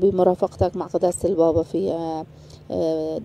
بمرافقتك مع قداسة البابا في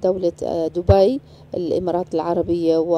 دولة دبي الإمارات العربية و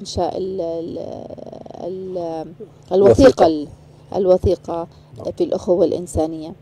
إنشاء الوثيقة. الوثيقة في الأخوة الإنسانية.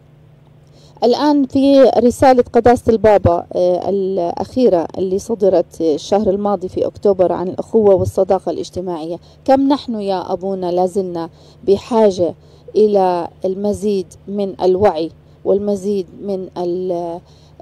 الآن في رسالة قداسة البابا الأخيرة اللي صدرت الشهر الماضي في أكتوبر عن الأخوة والصداقة الاجتماعية. كم نحن يا أبونا لازلنا بحاجة إلى المزيد من الوعي والمزيد من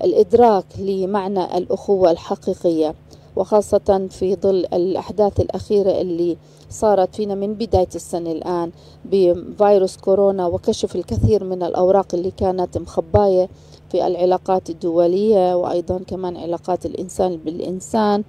الإدراك لمعنى الأخوة الحقيقية وخاصة في ظل الأحداث الأخيرة اللي صارت فينا من بداية السنة الآن بفيروس كورونا وكشف الكثير من الأوراق اللي كانت مخباية في العلاقات الدولية وأيضا كمان علاقات الإنسان بالإنسان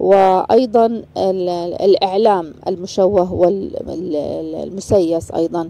وأيضا الإعلام المشوه والمسيس أيضا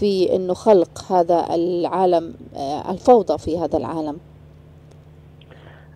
في أنه خلق هذا العالم آه، الفوضى في هذا العالم.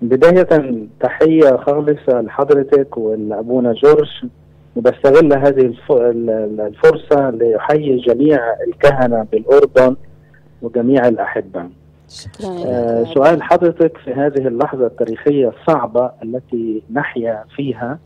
بداية تحية خالصة لحضرتك ولأبونا جورج. وبستغل هذه الفرصة لأحيي جميع الكهنة بالأردن وجميع الأحبة. آه سؤال حضرتك في هذه اللحظة التاريخية الصعبة التي نحيا فيها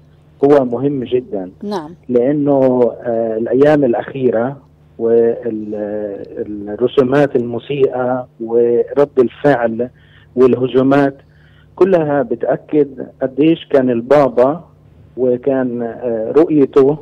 هو مهم جدا. نعم. لأنه آه الأيام الأخيرة والرسومات المسيئة ورد الفعل والهجومات كلها بتأكد قديش كان البابا وكان آه، رؤيته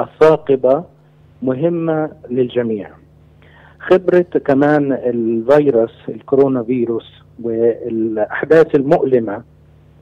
الثاقبة مهمة للجميع. خبرة كمان الفيروس الكورونا فيروس والأحداث المؤلمة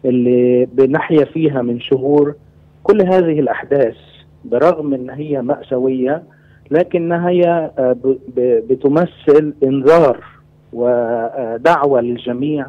اللي بنحيا فيها من شهور كل هذه الأحداث برغم أن هي مأساوية لكنها هي آه، بتمثل إنذار ودعوة للجميع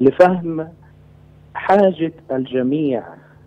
لفهم حاجة الجميع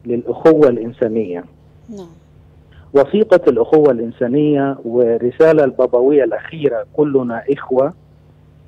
للأخوة الإنسانية. نعم. وثيقة الأخوة الإنسانية والرسالة البابوية الأخيرة كلنا إخوة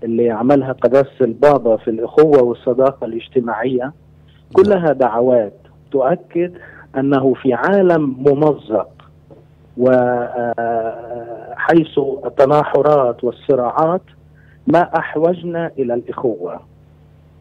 اللي عملها قداسة البابا في الأخوة والصداقة الاجتماعية. كلها دعوات تؤكد أنه في عالم ممزق وحيث التناحرات والصراعات ما أحوجنا إلى الإخوة.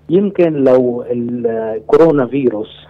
يمكن لو الكورونا فيروس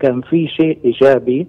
كان في شيء إيجابي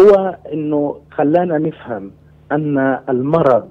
هو إنه خلانا نفهم أن المرض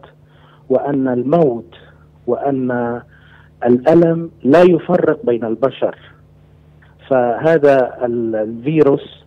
وأن الموت وأن الألم لا يفرق بين البشر. فهذا الفيروس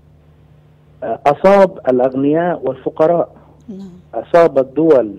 أصاب الأغنياء والفقراء. نعم. أصاب الدول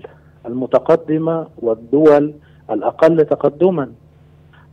المتقدمة والدول الأقل تقدما.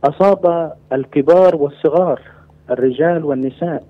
أصاب الكبار والصغار الرجال والنساء.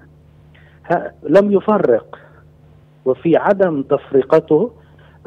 لم يفرق. وفي عدم تفرقته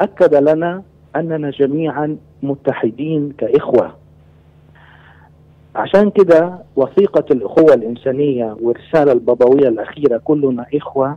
أكد لنا أننا جميعا متحدين كإخوة. عشان كده وثيقة الأخوة الإنسانية والرسالة البابوية الأخيرة كلنا إخوة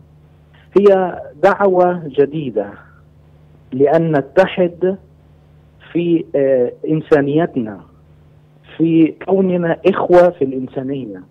هي دعوة جديدة لأن نتحد في آه، إنسانيتنا في كوننا إخوة في الإنسانية.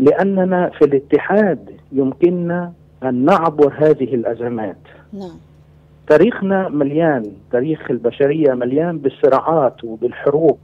لأننا في الاتحاد يمكننا أن نعبر هذه الأزمات. نعم. تاريخنا مليان تاريخ البشرية مليان بالصراعات وبالحروب.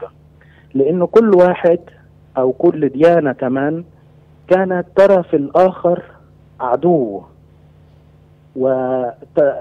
لأنه كل واحد أو كل ديانة كمان كانت ترى في الآخر عدو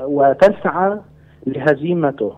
وتسعى لهزيمته.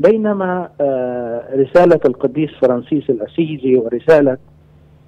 بينما آه، رسالة القديس فرانسيس الأسيزي ورسالة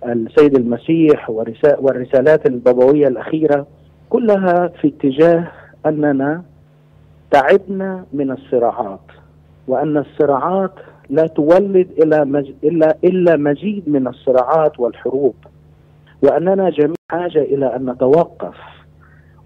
السيد المسيح والرسالات البابوية الأخيرة كلها في اتجاه أننا تعبنا من الصراعات وأن الصراعات لا تولد الا مج... الا إلا مزيد من الصراعات والحروب وأننا جميع حاجة إلى أن نتوقف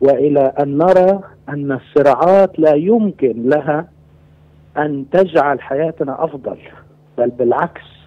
وإلى أن نرى أن الصراعات لا يمكن لها أن تجعل حياتنا أفضل بل بالعكس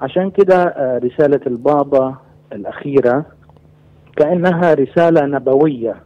عشان كده آه، رسالة البابا الأخيرة كأنها رسالة نبوية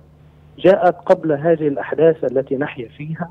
جاءت قبل هذه الأحداث التي نحيا فيها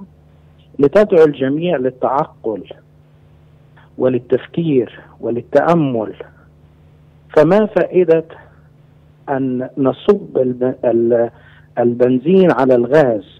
لتدعو الجميع للتعقل وللتفكير وللتأمل. فما فائدة أن نصب البنزين على الغاز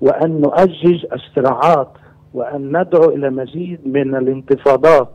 وأن نؤجج الصراعات وأن ندعو إلى مزيد من الانتفاضات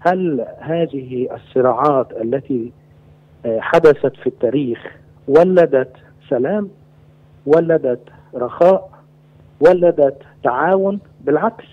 هل هذه الصراعات التي حدثت في التاريخ ولدت سلام ولدت رخاء ولدت تعاون؟ بالعكس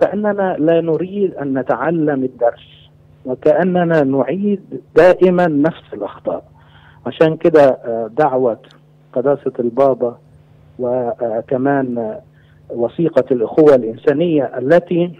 كأننا لا نريد أن نتعلم الدرس وكأننا نعيد دائما نفس الأخطاء. عشان كده آه، دعوة قداسة البابا وكمان وثيقة الإخوة الإنسانية التي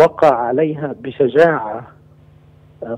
وقع عليها بشجاعة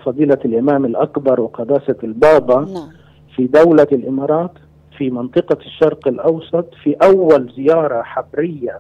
فضيلة الإمام الأكبر وقداسة البابا نعم. في دولة الإمارات في منطقة الشرق الأوسط في أول زيارة حبرية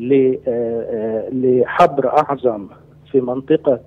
ل- آه، آه، لحبر أعظم في منطقة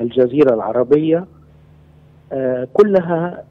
الجزيرة العربية آه، كلها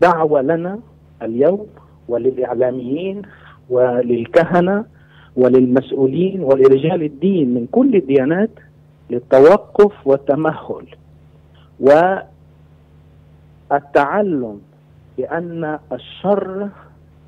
دعوة لنا اليوم وللإعلاميين وللكهنة وللمسؤولين ولرجال الدين من كل الديانات للتوقف والتمهل. والتعلم بأن الشر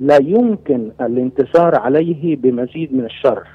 لا يمكن الانتصار عليه بمزيد من الشر.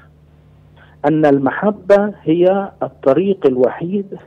أن المحبة هي الطريق الوحيد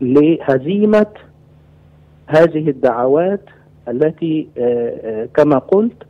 لهزيمة هذه الدعوات التي آه، آه، كما قلت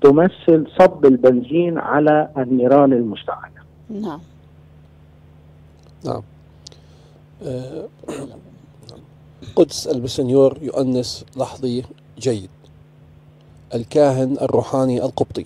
تمثل صب البنزين على النيران المشتعلة نعم. نعم. قدس البسنيور يؤنس لحظي جيد الكاهن الروحاني القبطي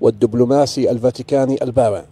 والدبلوماسي الفاتيكاني البارع.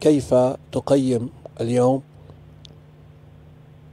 كيف تقيم اليوم؟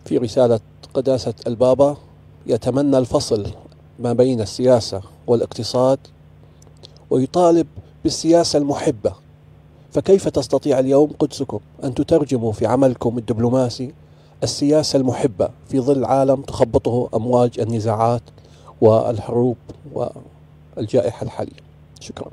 في رسالة قداسة البابا يتمنى الفصل ما بين السياسة والاقتصاد ويطالب بالسياسة المحبة. فكيف تستطيع اليوم قدسكم أن تترجموا في عملكم الدبلوماسي السياسة المحبة في ظل عالم تخبطه أمواج النزاعات والحروب والجائحة الحالية شكرا.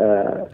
آه،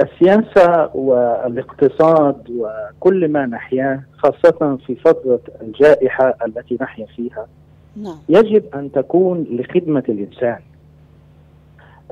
السياسة والاقتصاد وكل ما نحياه خاصة في فترة الجائحة التي نحيا فيها نعم. يجب أن تكون لخدمة الإنسان.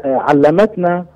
آه، علمتنا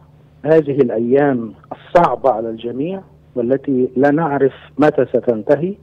هذه الأيام الصعبة على الجميع والتي لا نعرف متى ستنتهي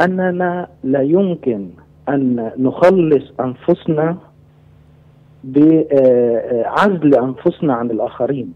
أننا لا يمكن أن نخلص أنفسنا بعزل أنفسنا عن الآخرين.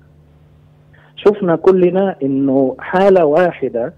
شفنا كلنا أنه حالة واحدة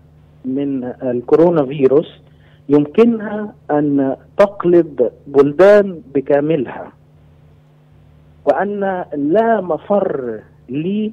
من الكورونا فيروس يمكنها أن تقلب بلدان بكاملها وأن لا مفر لي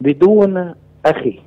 بدون أخي.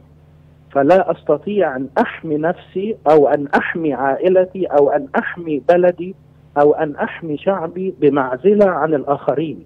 فلا أستطيع أن أحمي نفسي أو أن أحمي عائلتي أو أن أحمي بلدي أو أن أحمي شعبي بمعزلة عن الآخرين.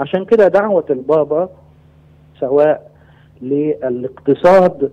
عشان كده دعوة البابا سواء للاقتصاد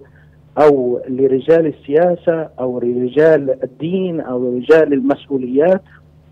أو لرجال السياسة أو لرجال الدين أو رجال المسؤوليات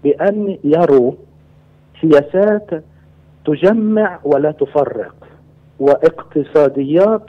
بأن يروا سياسات تجمع ولا تفرق. واقتصاديات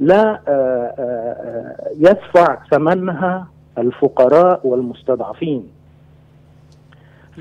لا آه، آه، يدفع ثمنها الفقراء والمستضعفين.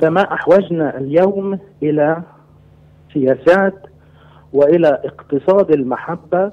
فما أحوجنا اليوم إلى سياسات وإلى اقتصاد المحبة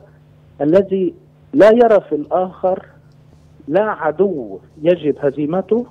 الذي لا يرى في الآخر لا عدو يجب هزيمته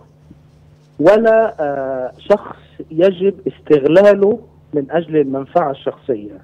ولا آه، شخص يجب استغلاله من أجل المنفعة الشخصية.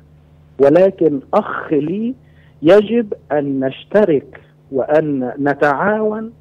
ولكن أخ لي يجب أن نشترك وأن نتعاون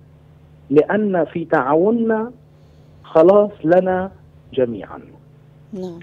لأن في تعاوننا خلاص لنا جميعا. نعم.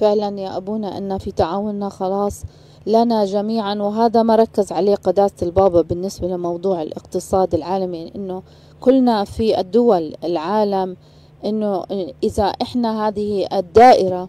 فعلا يا أبونا أن في تعاوننا خلاص لنا جميعا وهذا ما ركز عليه قداسة البابا بالنسبة لموضوع الاقتصاد العالمي أنه كلنا في الدول العالم أنه إذا إحنا هذه الدائرة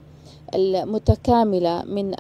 المتكاملة من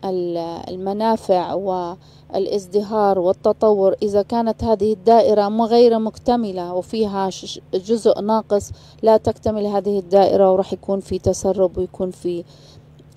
المنافع والازدهار والتطور. إذا كانت هذه الدائرة غير مكتملة وفيها جزء ناقص لا تكتمل هذه الدائرة وراح يكون في تسرب ويكون في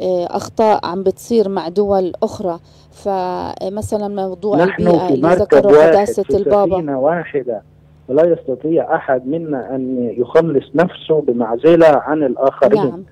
آه، أخطاء عم بتصير مع دول أخرى. فمثلا موضوع نحن البيئة في اللي ذكره في البابا. واحدة ولا يستطيع أحد منا أن يخلص نفسه بمعزلة عن الآخرين. نعم.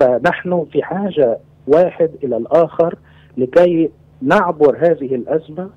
فنحن في حاجة واحد إلى الآخر لكي نعبر هذه الأزمة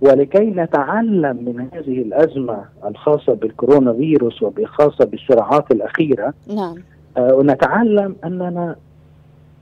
ولكي نتعلم من هذه الأزمة الخاصة بالكورونا فيروس وبخاصة بالصراعات الأخيرة نعم. آه، ونتعلم أننا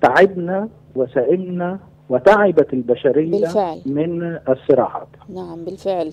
تعبنا وسئمنا وتعبت البشرية بالفعل. من الصراعات. نعم بالفعل.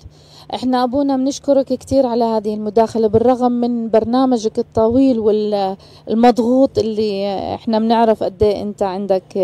إحنا أبونا بنشكرك كثير على هذه المداخلة بالرغم من برنامجك الطويل والمضغوط اللي إحنا بنعرف قد إيه أنت عندك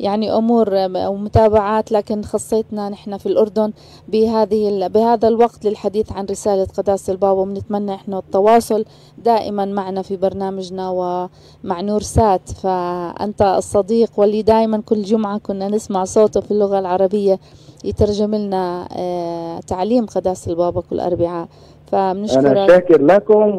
يعني أمور أو متابعات لكن خصيتنا نحن في الأردن بهذه بهذا الوقت للحديث عن رسالة قداسه البابا وبنتمنى إحنا التواصل دائما معنا في برنامجنا ومع نور سات. فأنت الصديق واللي دائما كل جمعة كنا نسمع صوته في اللغة العربية. يترجم لنا آه، تعليم قداسة البابا كل أربعاء. أنا فبنشكرك شاكر لكم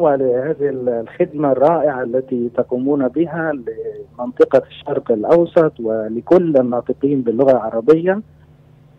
ولهذه الخدمة الرائعة التي تقومون بها لمنطقة الشرق الأوسط ولكل الناطقين باللغة العربية.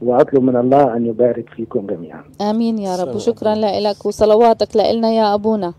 وأطلب من الله أن يبارك فيكم جميعا. آمين يا رب. وشكرا لك وصلواتك لنا يا أبونا.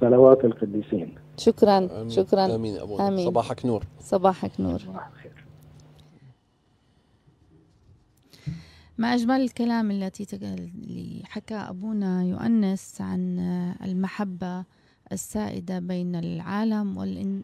صلوات القديسين. شكرا. آمين. شكرا. آمين أبونا. آمين. صباحك نور. صباحك نور. صباح الخير ما أجمل الكلام التي اللي حكى أبونا يؤنس عن المحبة السائدة بين العالم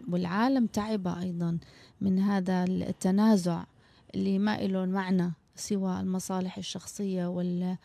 والعالم تعب أيضا من هذا التنازع اللي ما له معنى سوى المصالح الشخصية وال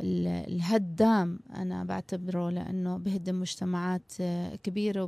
ال- الهدام. أنا بعتبره لأنه بهدم مجتمعات آه، كبيرة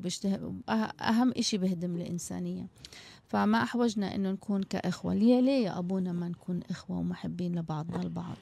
أه- أهم إشي بهدم الإنسانية. فما أحوجنا إنه نكون كإخوة. ليه ليه يا أبونا ما نكون إخوة ومحبين لبعضنا البعض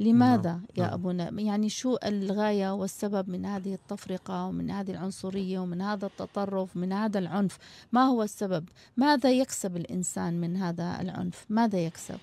لماذا نعم. يا نعم. أبونا؟ يعني شو الغاية والسبب من هذه التفرقة ومن هذه العنصرية ومن هذا التطرف من هذا العنف؟ ما هو السبب؟ ماذا يكسب الإنسان من هذا العنف؟ ماذا يكسب؟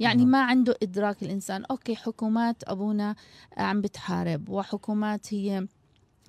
يعني ما عنده إدراك الإنسان. أوكي حكومات أبونا عم بتحارب وحكومات هي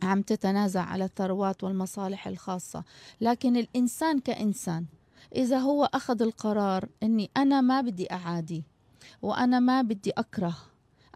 عم تتنازع على الثروات والمصالح الخاصة لكن الإنسان كإنسان إذا هو أخذ القرار أني أنا ما بدي أعادي وأنا ما بدي أكره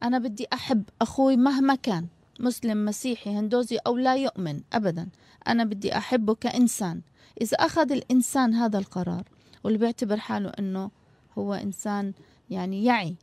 أنا بدي أحب أخوي مهما كان مسلم مسيحي هندوزي أو لا يؤمن أبدا أنا بدي أحبه كإنسان. إذا أخذ الإنسان هذا القرار واللي بيعتبر حاله أنه هو إنسان يعني يعي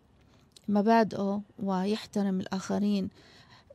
مبادئه ويحترم الآخرين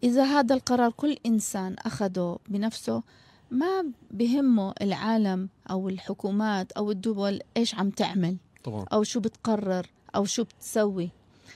إذا هذا القرار كل إنسان أخذه بنفسه ما بهمه العالم أو الحكومات أو الدول إيش عم تعمل طبعا. أو شو بتقرر أو شو بتسوي.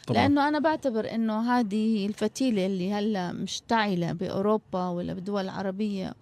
طبعا. لأنه أنا بعتبر إنه هذه هي الفتيلة اللي هلأ مشتعلة بأوروبا ولا بالدول العربية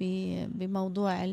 وبموضوع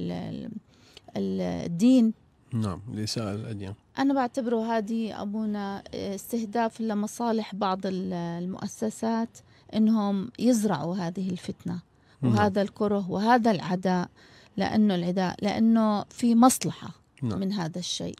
الدين. نعم لسائر الأديان. أنا بعتبره هذه أبونا استهداف لمصالح بعض ال- المؤسسات إنهم يزرعوا هذه الفتنة. نعم. وهذا الكره وهذا العداء لأنه العداء لأنه في مصلحة نعم. من هذا الشيء.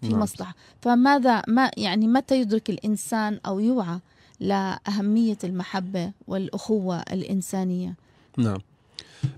في نعم. مصلحة. فماذا ما يعني متى يدرك الإنسان أو يوعى لأهمية المحبة والأخوة الإنسانية؟ نعم.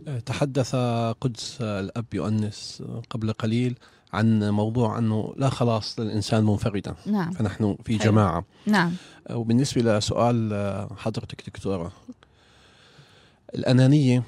آه، تحدث قدس الأب يؤنس قبل قليل عن موضوع أنه لا خلاص للإنسان منفردا. نعم. فنحن في حلو. جماعة. نعم. آه، وبالنسبة لسؤال آه، حضرتك دكتورة الأنانية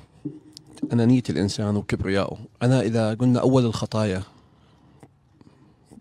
أنانية الإنسان وكبرياءه أنا إذا قلنا أول الخطايا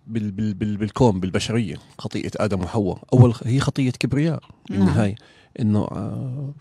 بال بال بال بالكون بالبشرية خطيئة آدم وحواء أول هي خطية كبرياء نعم. بالنهاية إنه آه،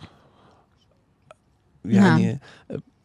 يعني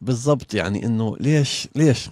بالضبط يعني إنه ليش ليش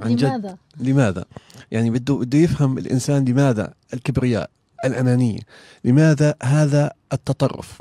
عن جد لماذا؟ لماذا؟ يعني بده بده يفهم الإنسان لماذا الكبرياء، الأنانية، لماذا هذا التطرف؟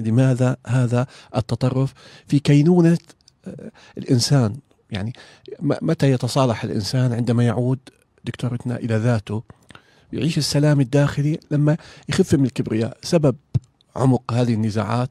لماذا هذا التطرف في كينونة آه، الإنسان؟ يعني متى يتصالح الإنسان عندما يعود دكتورتنا إلى ذاته؟ يعيش السلام الداخلي لما يخف من الكبرياء، سبب عمق هذه النزاعات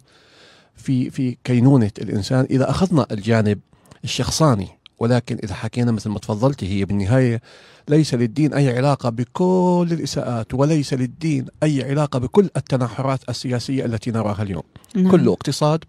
في في كينونة الإنسان. إذا أخذنا الجانب الشخصاني ولكن إذا حكينا مثل ما تفضلتي هي بالنهاية ليس للدين أي علاقة بكل الإساءات وليس للدين أي علاقة بكل التناحرات السياسية التي نراها اليوم نعم. كله اقتصاد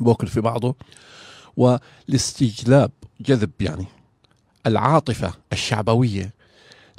بوكل في بعضه والاستجلاب جذب يعني العاطفة الشعبوية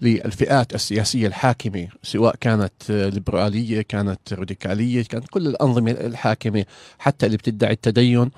للفئات السياسية الحاكمة سواء كانت ليبرالية كانت راديكالية كانت كل الأنظمة الحاكمة حتى اللي بتدعي التدين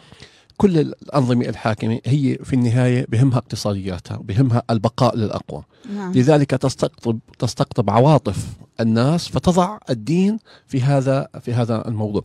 كل الأنظمة الحاكمة هي في النهاية بهمها اقتصادياتها بهمها البقاء للأقوى نعم. لذلك تستقطب تستقطب عواطف الناس فتضع الدين في هذا في هذا الموضوع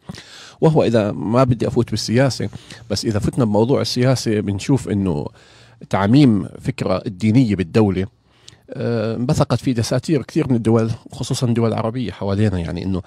وهو إذا ما بدي أفوت بالسياسة بس إذا فتنا بموضوع السياسة بنشوف إنه تعميم فكرة الدينية بالدولة آه، انبثقت في دساتير كثير من الدول خصوصا الدول العربية حوالينا يعني إنه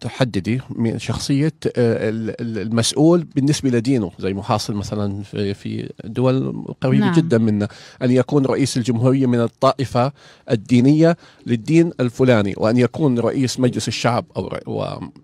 تحددي من شخصية آه، ال- ال- المسؤول بالنسبة لدينه زي ما حاصل مثلا في دول قريبه نعم. جدا منا أن يكون رئيس الجمهورية من الطائفة الدينية للدين الفلاني وأن يكون رئيس مجلس الشعب أو ر-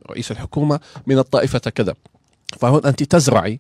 ورئيس الحكومة من الطائفة كذا فهون أنت تزرعي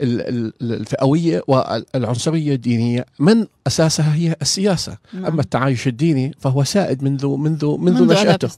الفئوية والعنصرية الدينية من أساسها هي السياسة. نعم. أما التعايش الديني فهو سائد منذ منذ منذ, منذ نشأته.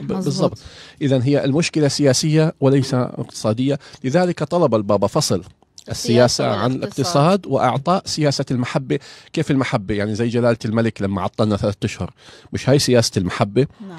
بالضبط. اذا هي المشكلة سياسية وليس اقتصادية. لذلك طلب البابا فصل السياسة عن. الاقتصاد وإعطاء سياسة المحبة. كيف المحبة؟ يعني زي جلالة الملك لما عطلنا ثلاثة أشهر. مش هاي سياسة المحبة. نعم.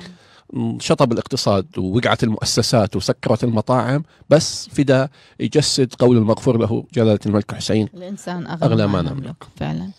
شطب الاقتصاد ووقعت المؤسسات وسكرت المطاعم بس فدا يجسد قول المغفور له جلالة الملك حسين. الإنسان أغلى, أغلى ما ما نملك. فعلا.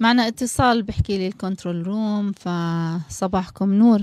معنا اتصال بحكي لي ال control room فصباحكم نور.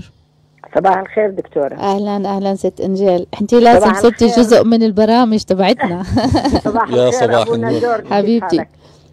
صباح الخير دكتورة. أهلا أهلا ست أنجيل. أنت لازم صرتي. جزء من البرامج تبعتنا. صباح يا صباح النور. حبيبتي.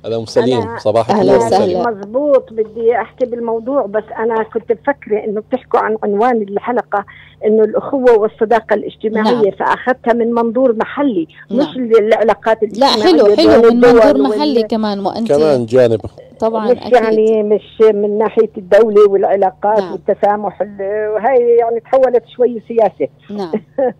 أهلا وسليم أنا- صباح أهلا الخير وسهلا. وسهلا. مزبوط بدي أحكي بالموضوع بس أنا كنت بفكر إنه بتحكوا عن عنوان الحلقة إنه الأخوة والصداقة الاجتماعية نعم. فأخذتها من منظور محلي نعم. مش العلاقات لا الاجتماعية حلو حلو بين من منظور محلي وال- كمان وأنت كمان جانب طبعا مش أكيد يعني مش من ناحية الدولة والعلاقات نعم. والتسامح ال- وهي يعني تحولت شوي سياسة نعم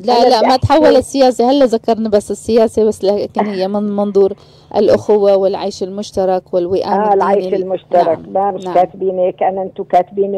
لا لا ما تحول السياسة هلا ذكرنا بس السياسة بس لكن هي من منظور الأخوة والعيش المشترك والوئام آه العيش. المشترك نعم. ما مش نعم. كاتبين هيك أنا أنتم كاتبين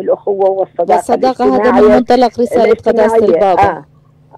والصداقة والصداقة هذا من. منطلق رسالة قداسة. البابا آه.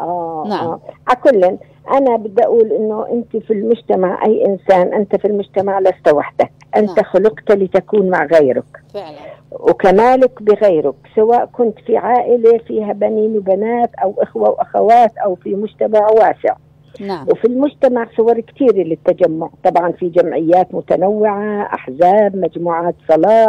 آه نعم. آه. على كل أنا بدي أقول إنه أنت في المجتمع أي إنسان أنت في المجتمع لست وحدك. أنت نعم. خلقت لتكون مع غيرك. فعلا. وكمالك بغيرك سواء كنت في عائلة فيها بنين وبنات أو إخوة وأخوات أو في مجتمع واسع. نعم. وفي المجتمع صور كثيرة للتجمع. طبعا في جمعيات متنوعة أحزاب مجموعات صلاة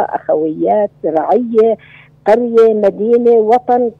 أخويات رعية قرية مدينة وطن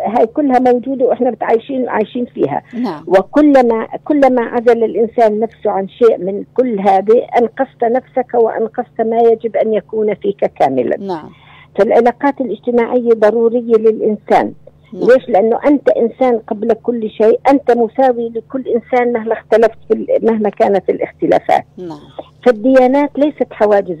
هاي كلها موجودة وإحنا بتعايشين عايشين فيها. نعم. وكلما كلما عزل الإنسان نفسه عن شيء من كل هذه أنقذت نفسك وأنقذت ما يجب أن يكون فيك كاملا. نعم. فالعلاقات الاجتماعية ضرورية للإنسان. نعم. ليش؟ لأنه أنت إنسان قبل كل شيء. أنت مساوي لكل إنسان مهما اختلفت مهما كانت الاختلافات. نعم. فالديانات ليست حواجز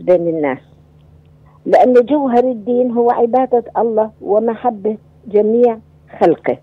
بين الناس. لأن جوهر الدين هو عبادة الله ومحبة جميع خلقه.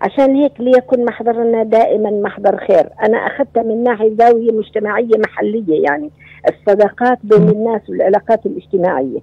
عشان هيك ليكن محضرنا دائما محضر خير. أنا أخذتها من ناحية زاوية مجتمعية محلية يعني الصداقات بين الناس والعلاقات الاجتماعية.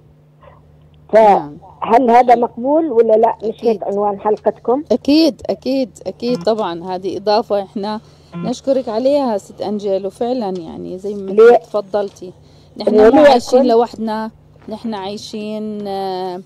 فهل هذا مقبول ولا لا؟ مش أكيد. هيك عنوان حلقتكم؟ أكيد أكيد أكيد طبعا. هذه إضافة إحنا نشكرك عليها ست أنجيل وفعلا يعني زي ما تفضلتي. نحن ما عايشين لوحدنا. نحن عايشين آه،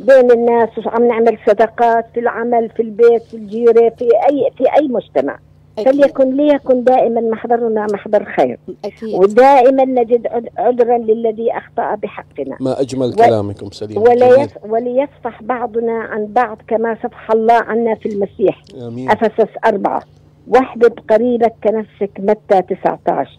بين الناس وعم نعمل صداقات في العمل في البيت في الجيرة في أي في أي مجتمع. أكيد. فليكن ليكن دائما محضرنا محضر خير. أكيد. ودائما نجد عذ- عذرا للذي أخطأ بحقنا. ما أجمل و- كلامكم سليم. يص وليصفح بعضنا عن بعض كما صفح الله عنا في المسيح. آمين. أفسس أربعة. واحبب قريبك كنفسك متى 19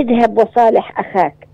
اذهب وصالح أخاك.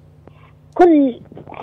كل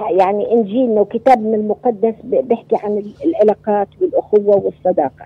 يعني إنجيلنا وكتابنا المقدس بيحكي عن ال- العلاقات والأخوة والصداقة.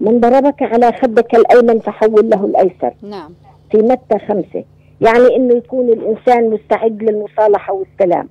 من ضربك على خدك الأيمن فحول له الأيسر. نعم. في متى خمسة؟ يعني إنه يكون الإنسان مستعد للمصالحة والسلام.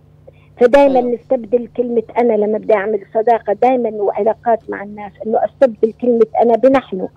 فدائما حلو. نستبدل كلمة أنا لما بدي أعمل صداقة دائما وعلاقات مع الناس إنه أستبدل كلمة أنا بنحن.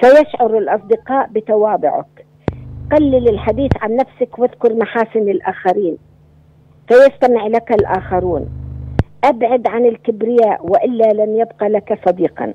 فيشعر الأصدقاء بتواضعك. قلل الحديث عن نفسك واذكر محاسن الآخرين. فيستمع لك الآخرون. أبعد عن الكبرياء وإلا لن يبقى لك صديقا.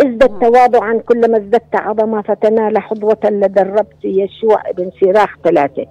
ازدد تواضعا كلما ازددت عظمة فتنال حظوة لدى الرب يشوع بن سيراخ ثلاثة.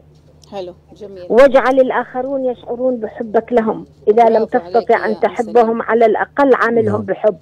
حلو جميل. واجعل الآخرون يشعرون بحبك لهم. إذا لم تستطع أن تحبهم على الأقل عاملهم نعم. بحب.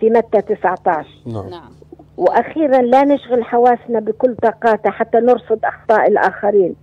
في متى 19 نعم. نعم. وأخيرا لا نشغل حواسنا بكل طاقاتها حتى نرصد أخطاء الآخرين.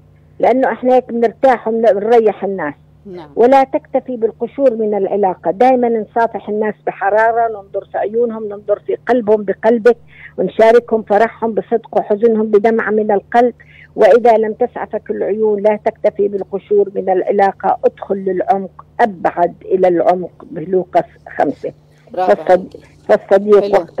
لأنه إحنا هيك بنرتاح وبنريح الناس. نعم. ولا تكتفي بالقشور من العلاقة. دائما نصافح الناس بحرارة ننظر في عيونهم ننظر في قلبهم بقلبك ونشاركهم فرحهم بصدق وحزنهم بدمعة من القلب. وإذا لم تسعفك العيون لا تكتفي بالقشور من العلاقة. أدخل للعمق أبعد إلى العمق. بلوقس فالصديق, فالصديق وقت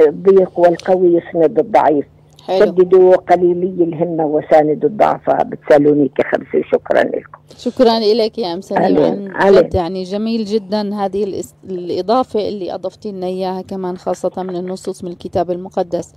الضيق والقوي يسند الضعيف. حلو. سددوا قليلي الهمة وساندوا الضعفاء. بتسالونيك خمسة شكرا لكم. شكرا لك يا أم سليم يعني جميل جدا هذه الإضافة اللي أضفتي لنا إياها كمان خاصة من النصوص من الكتاب المقدس.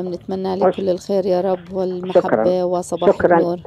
نتمنى لك كل الخير يا رب والمحبة شكرا. وصباح شكرا. النور.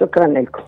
شكرا لكم.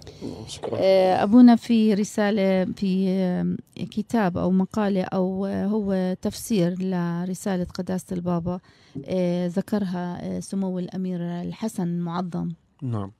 آه، أبونا في رسالة في كتاب أو مقالة أو هو تفسير لرسالة قداسة البابا آه، ذكرها سمو الأمير الحسن المعظم نعم.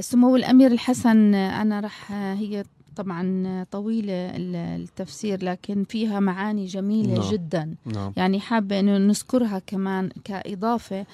سمو الأمير الحسن أنا رح هي طبعا طويلة التفسير لكن فيها معاني جميلة نعم. جدا. نعم. يعني حابة أنه نذكرها كمان كإضافة.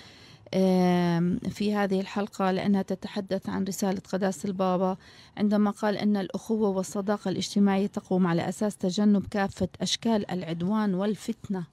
في هذه الحلقة لأنها تتحدث عن رسالة قداسة البابا عندما قال أن الأخوة والصداقة الاجتماعية تقوم على أساس تجنب كافة أشكال العدوان والفتنة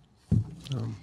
نعم.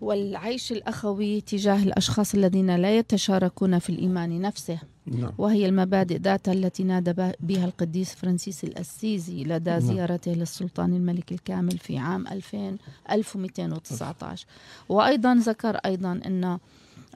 والعيش الأخوي تجاه الأشخاص الذين لا يتشاركون في الإيمان نفسه نعم. وهي المبادئ ذاتها التي نادى بها القديس فرانسيس الأسيزي لدى نعم. زيارته للسلطان الملك الكامل في عام 2000 1219 وأيضا ذكر أيضا أن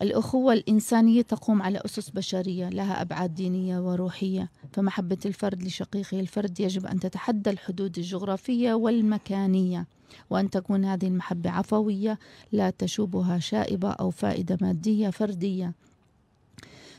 الأخوة الإنسانية تقوم على أسس بشرية لها أبعاد دينية وروحية. فمحبة الفرد لشقيقه الفرد يجب أن تتحدى الحدود الجغرافية والمكانية. وأن تكون هذه المحبة عفوية لا تشوبها شائبة أو فائدة مادية فردية.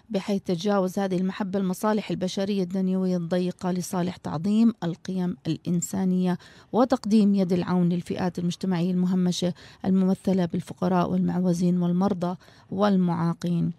بحيث تتجاوز هذه المحبة المصالح البشرية الدنيوية الضيقة لصالح تعظيم القيم الإنسانية وتقديم يد العون للفئات المجتمعية المهمشة الممثلة بالفقراء والمعوزين والمرضى والمعاقين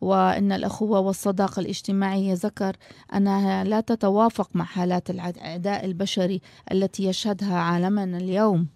وأن الأخوة والصداقة الاجتماعية ذكر أنها لا تتوافق مع حالات العداء البشري التي يشهدها عالمنا اليوم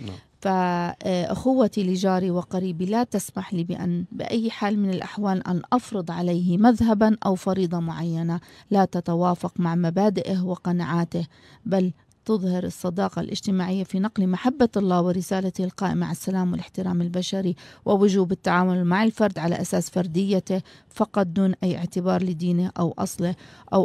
نعم. فأخوتي لجاري وقريبي لا تسمح لي بأن بأي حال من الأحوال أن أفرض عليه مذهبا أو فريضة معينة. لا تتوافق مع مبادئه وقناعاته بل تظهر الصداقة الاجتماعية في نقل محبة الله ورسالته القائمة على السلام والاحترام البشري ووجوب التعامل مع الفرد على أساس فرديته فقط دون أي اعتبار لدينه أو أصله أو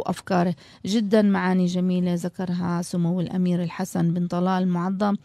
أفكاره. جدا معاني جميلة ذكرها سمو الأمير الحسن بن طلال المعظم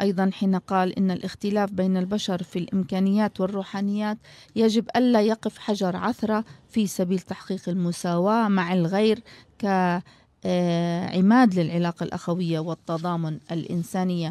أيضا حين قال إن الاختلاف بين البشر في الإمكانيات والروحانيات يجب ألا يقف حجر عثرة في سبيل تحقيق المساواة مع الغير كعماد للعلاقة الأخوية والتضامن الإنسانية.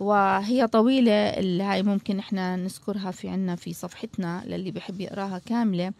وهي طويلة هاي ممكن إحنا نذكرها في عنا في صفحتنا للي بحب يقراها كاملة.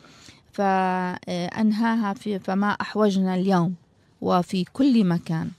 فأنهاها في فما أحوجنا اليوم وفي كل مكان.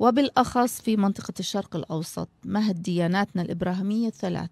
وبالأخص في منطقة الشرق الأوسط مهد دياناتنا الإبراهيمية الثلاث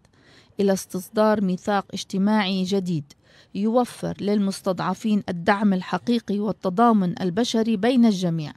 إلى استصدار ميثاق اجتماعي جديد يوفر للمستضعفين الدعم الحقيقي والتضامن البشري بين الجميع.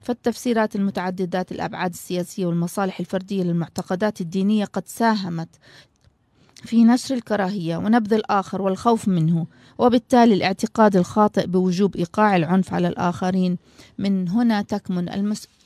فالتفسيرات المتعددة الأبعاد السياسية والمصالح الفردية للمعتقدات الدينية قد ساهمت في نشر الكراهية ونبذ الآخر والخوف منه وبالتالي الاعتقاد الخاطئ بوجوب إيقاع العنف على الآخرين من هنا تكمن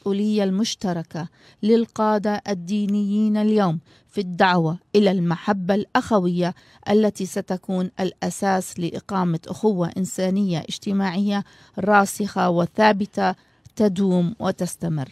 المسؤولية المشتركة للقادة الدينيين اليوم في الدعوة إلى المحبة الأخوية التي ستكون الأساس لإقامة أخوة إنسانية اجتماعية راسخة وثابتة تدوم وتستمر.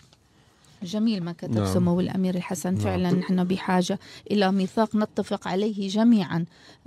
جميل ما كتب نعم. سمو الأمير الحسن نعم. فعلا نحن بحاجة إلى ميثاق نتفق عليه جميعا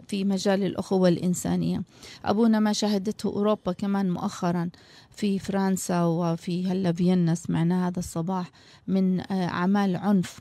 في مجال الأخوة الإنسانية أبونا ما شهدته أوروبا كمان مؤخرا في فرنسا وفي هلا فيينا سمعنا هذا الصباح من آه، أعمال عنف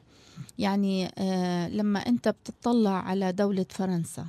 يعني آه، لما أنت بتطلع على دولة فرنسا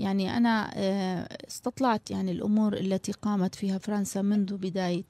يعني أنا آه، استطلعت يعني الأمور التي قامت فيها فرنسا منذ بداية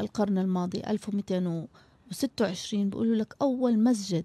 القرن الماضي 1226 بيقولوا لك أول مسجد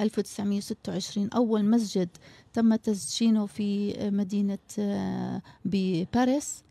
1926 أول مسجد تم تدشينه في مدينة آه، بباريس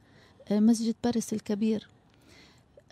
آه، مسجد باريس الكبير.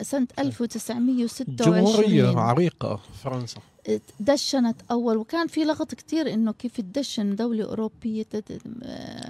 سنة 1926 جمهورية عريقة. فرنسا. دشنت أول وكان في لغط كتير إنه كيف تدشن دولة أوروبية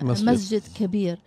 مسجد, كبير.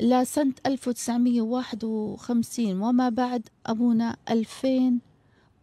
لسنة 1951 وما بعد أبونا 2000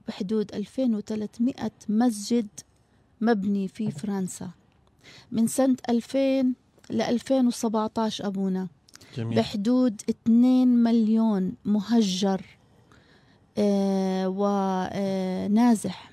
بحدود 2300 مسجد مبني في فرنسا. من سنة 2000 ل 2017 أبونا. جميل. بحدود 2 مليون مهجر. ونازح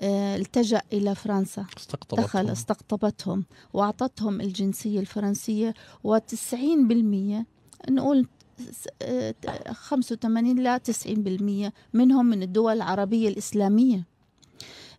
آه التجأ إلى فرنسا. استقطبتهم. دخل استقطبتهم وأعطتهم الجنسية الفرنسية و90% نقول س- آه، 85 لا 90% منهم من الدول العربية الإسلامية.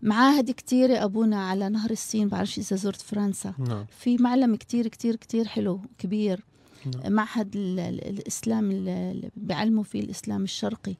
معاهد كتيرة أبونا على نهر السين بعرفش إذا زرت فرنسا. نعم. في معلم كتير كتير كتير حلو كبير. نعم. معهد ال- ال- الإسلام اللي بيعلموا فيه الإسلام الشرقي.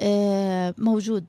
آه، موجود.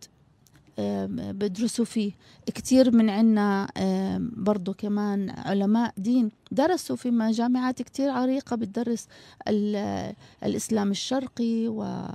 آه، بدرسوا فيه. كتير من عنا آه، برضو كمان علماء دين درسوا في جامعات كتير عريقة بتدرس ال- الإسلام الشرقي و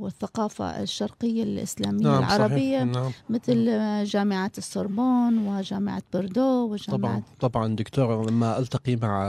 والثقافة الشرقية الإسلامية نعم العربية صحيح نعم. مثل جامعة السوربون وجامعة بوردو وجامعة طبعا طبعا دكتور لما ألتقي مع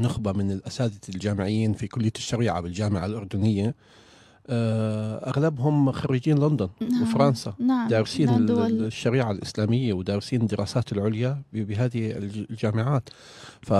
نخبة من الأساتذة الجامعيين في كلية الشريعة بالجامعة الأردنية؟ آه، أغلبهم خريجين لندن نعم. وفرنسا نعم دارسين نعم، دول الشريعة الإسلامية ودارسين الدراسات العليا بهذه الج- الجامعات. ف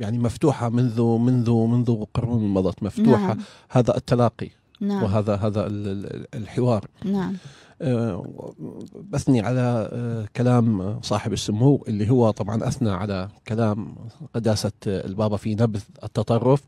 يعني مفتوحة منذ منذ منذ قرون مضت مفتوحة. نعم. هذا التلاقي نعم. وهذا هذا ال- ال- الحوار. نعم. آه، بثني على آه، كلام صاحب السمو اللي هو طبعا أثنى على كلام قداسة البابا في نبذ التطرف.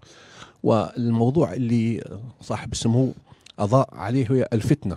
والموضوع اللي صاحب السمو أضاء عليه هي الفتنة.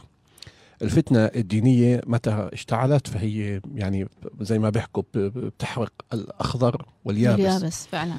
الفتنة الدينية متى اشتعلت؟ فهي يعني زي ما بيحكوا بتحرق الأخضر واليابس. اليابس فعلا.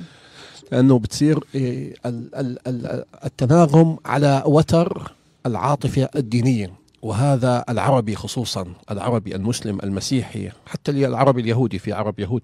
لأنه بتصير إيه، ال- ال- ال- التناغم على وتر العاطفة الدينية. وهذا العربي خصوصا العربي المسلم المسيحي حتى العربي اليهودي في عرب يهود.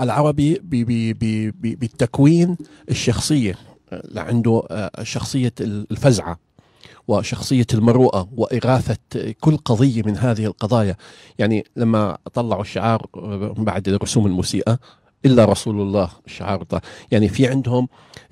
العربي بي بي بي بي بالتكوين الشخصية. آه، عنده آه، شخصية الفزعة وشخصية المروءة وإغاثة كل قضية من هذه القضايا. يعني لما طلعوا الشعار آه، بعد الرسوم المسيئه إلا رسول الله الشعار. ده يعني في عندهم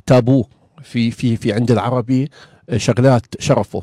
تابو في في في عند العربي شغلات شرفه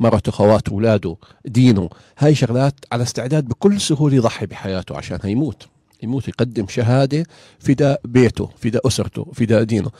مرته خواته اولاده دينه. هاي شغلات على استعداد بكل سهولة يضحي بحياته عشان يموت يموت يقدم شهادة فداء بيته فداء أسرته فداء دينه.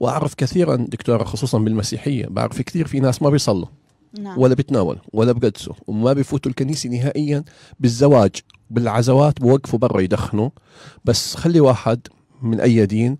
وأعرف كثيرا دكتورة خصوصا بالمسيحية بعرف كثير في ناس ما بيصلوا نعم. ولا بتناولوا ولا بقدسوا وما بيفوتوا الكنيسة نهائيا بالزواج بالعزوات بوقفوا برا يدخنوا. بس خلي واحد من أي دين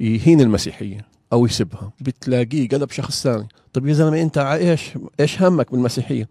يهين المسيحية. أو يسبها بتلاقيه قلب شخص ثاني. طيب يا زلمة أنت إيش إيش همك بالمسيحية؟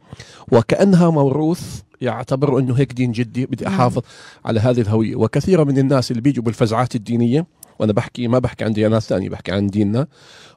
وكأنها موروث يعتبروا أنه هيك دين جدي بدي نعم. أحافظ على هذه الهوية. وكثير من الناس اللي بيجوا بالفزعات الدينية وأنا بحكي ما بحكي عن ديانات ثانية بحكي عن ديننا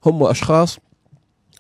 هم أشخاص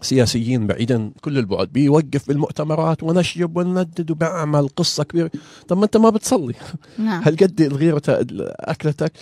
سياسيين بعيدا كل البعد بيوقف بالمؤتمرات ونشجب ونندد وبعمل قصة كبيرة. طب ما أنت ما بتصلي. نعم. هل قد الغيرة أكلتك؟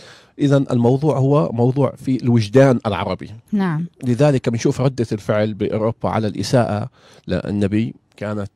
إذا الموضوع هو موضوع في الوجدان العربي. نعم. لذلك بنشوف ردة الفعل بأوروبا على الإساءة للنبي كانت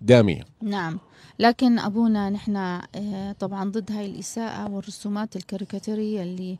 دامية. نعم. لكن أبونا نحن آه، طبعا ضد هاي الإساءة والرسومات الكاريكاتيرية اللي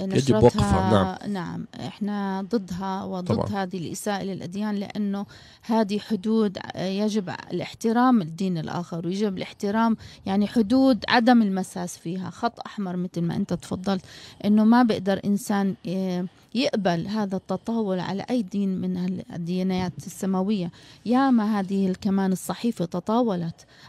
نشرتها وقفها، نعم إحنا ضدها وضد طبعاً. هذه الإساءة للأديان لأنه هذه حدود يجب الاحترام الدين الآخر ويجب الاحترام يعني حدود عدم المساس فيها خط أحمر مثل ما أنت تفضلت أنه ما بيقدر إنسان آه، يقبل هذا التطاول على أي دين من الديانات السماوية ياما هذه كمان الصحيفة تطاولت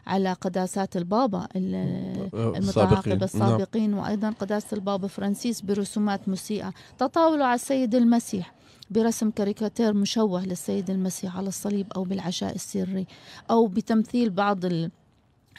على قداسات البابا ال- المتعاقب نعم. السابقين وأيضا قداسة البابا فرانسيس برسومات مسيئة تطاولوا على السيد المسيح برسم كاريكاتير مشوه للسيد المسيح على الصليب أو بالعشاء السري أو بتمثيل بعض ال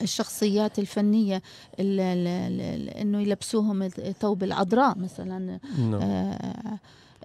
الشخصيات الفنية ال- ال- ال- إنه يلبسوهم ثوب العذراء مثلا نعم. آه،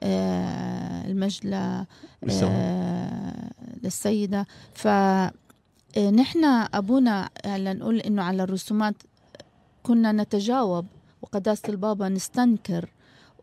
آه، بالسلام. آه، للسيدة. فنحن أبونا لنقول إنه على الرسومات كنا نتجاوب وقداسة البابا نستنكر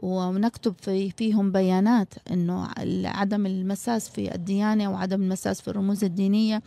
ونكتب في فيهم بيانات إنه عدم المساس في الديانة وعدم المساس في الرموز الدينية.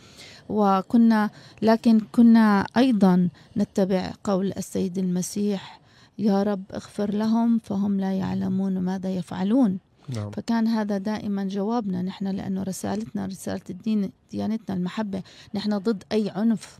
وكنا لكن كنا أيضا نتبع قول السيد المسيح يا رب اغفر لهم فهم لا يعلمون ماذا يفعلون. نعم. فكان هذا دائما جوابنا نحن لأنه رسالتنا رسالة الدين ديانتنا المحبة نحن ضد أي عنف.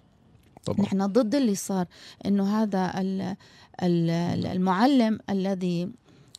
طبعا. نحن ضد اللي صار إنه هذا ال- ال- المعلم الذي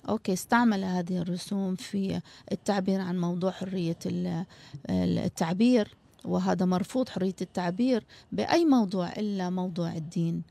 أوكي استعمل هذه الرسوم في التعبير عن موضوع حرية ال- التعبير وهذا مرفوض حرية التعبير بأي موضوع إلا موضوع الدين.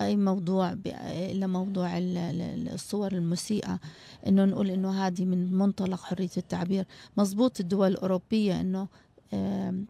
أي موضوع ب- الا موضوع ال- ال- الصور المسيئة إنه نقول إنه هذه من منطلق حرية التعبير. مزبوط الدول الأوروبية إنه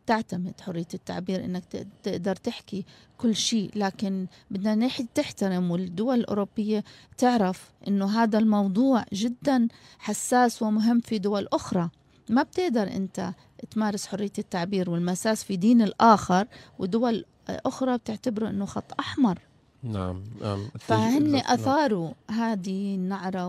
تعتمد حرية التعبير إنك تقدر تحكي كل شيء لكن بدنا نح- تحترم والدول الأوروبية تعرف أنه هذا الموضوع جدا حساس ومهم في دول أخرى. ما بتقدر أنت تمارس حرية التعبير والمساس في دين الآخر ودول أخرى بتعتبره أنه خط أحمر. نعم نعم فهن نعم. أثاروا هذه النعرة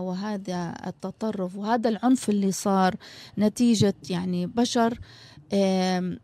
وهذا التطرف وهذا العنف اللي صار نتيجة يعني بشر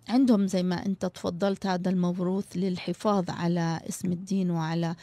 عندهم زي ما أنت تفضلت هذا الموروث للحفاظ على اسم الدين وعلى.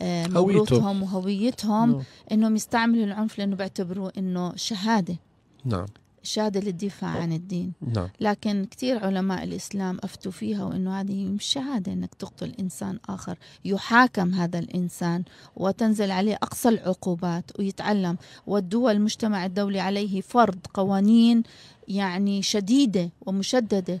موروثهم وهويتهم نعم. إنهم يستعملوا العنف لأنه بيعتبروه إنه شهادة نعم شهاده للدفاع عن الدين. نعم. لكن كثير علماء الإسلام أفتوا فيها وأنه هذه مش شهادة أنك تقتل إنسان آخر. يحاكم هذا الإنسان وتنزل عليه أقصى العقوبات ويتعلم. والدول المجتمع الدولي عليه فرض قوانين يعني شديدة ومشددة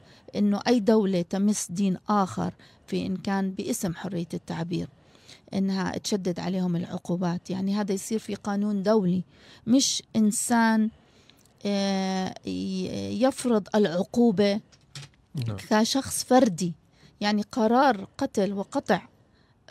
أنه أي دولة تمس دين آخر في إن كان باسم حرية التعبير إنها تشدد عليهم العقوبات. يعني هذا يصير في قانون دولي. مش إنسان يفرض العقوبة نعم. كشخص فردي يعني قرار قتل وقطع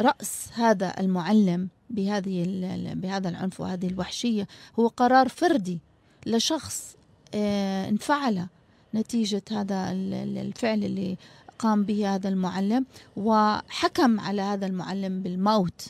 رأس هذا المعلم بهذه بهذا العنف وهذه الوحشية. هو قرار فردي لشخص آه، انفعل نتيجة هذا ال- ال- الفعل اللي قام به هذا المعلم وحكم على هذا المعلم بالموت.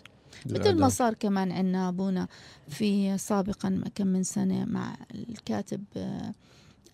مثل ما. صار كمان عندنا أبونا في سابقا كم من سنة مع الكاتب آه،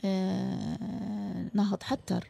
آه، نهض حتر.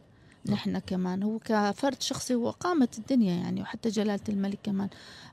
نحن كمان هو كفرد شخصي هو قامت الدنيا يعني وحتى جلالة الملك كمان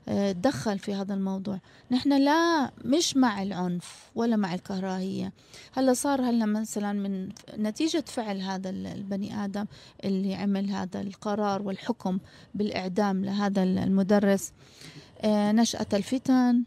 آه، دخل في هذا الموضوع. نحن لا مش مع العنف ولا مع الكراهية. هلا صار هلا مثلا من نتيجة فعل هذا ال- البني آدم اللي عمل هذا القرار والحكم بالإعدام لهذا المدرس آه، نشأة الفتن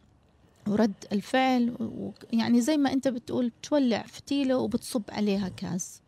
ورد الفعل يعني زي ما أنت بتقول بتولع فتيله وبتصب عليها كاس.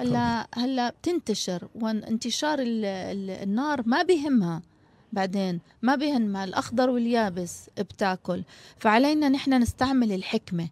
هلا هلا بتنتشر وانتشار ال- ال- النار ما بيهمها بعدين ما بيهمها الأخضر واليابس بتاكل. فعلينا نحن نستعمل الحكمة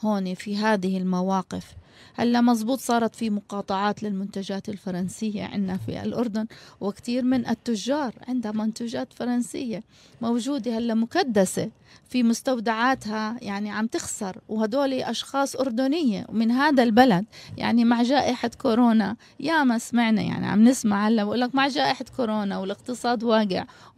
هون في هذه المواقف. هلا مزبوط صارت في مقاطعات للمنتجات الفرنسية عندنا في الأردن وكثير من التجار عندها منتجات فرنسية موجودة هلا مكدسة. في مستودعاتها يعني عم تخسر وهدول أشخاص أردنية ومن هذا البلد. يعني مع جائحة كورونا ياما سمعنا يعني عم نسمع هلا بقول لك مع جائحة كورونا والاقتصاد واقع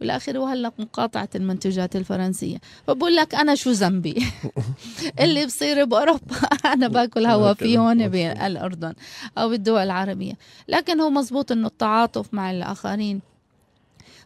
والآخر وهلا مقاطعة المنتجات الفرنسية. فبقول لك أنا شو ذنبي؟ اللي بصير بأوروبا أنا باكل هوا فيه هون بالأردن أو بالدول العربية. لكن هو مزبوط أنه التعاطف مع الآخرين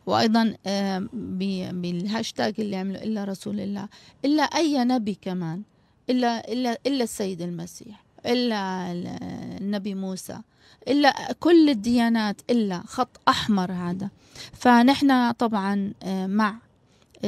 وأيضا آه، بالهاشتاج اللي عمله إلا رسول الله إلا أي نبي كمان إلا إلا إلا السيد المسيح إلا ال- النبي موسى إلا كل الديانات إلا خط أحمر هذا. فنحن طبعا آه، مع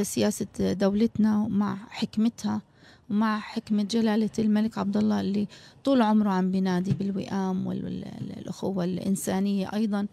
سياسة دولتنا ومع حكمتها ومع حكمة جلالة الملك عبد الله اللي طول عمره عم بينادي بالوئام والأخوة الإنسانية أيضا.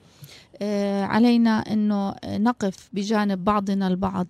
آه، علينا أنه نقف بجانب بعضنا البعض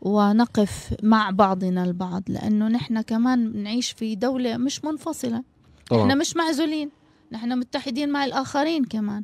ونقف مع بعضنا البعض لأنه نحن كمان نعيش في دولة مش منفصلة. طبعا. نحن مش معزولين نحن متحدين مع الآخرين كمان.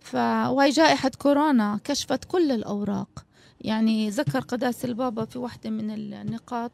ف... وهي جائحة كورونا كشفت كل الأوراق. يعني ذكر قداسة البابا في واحدة من النقاط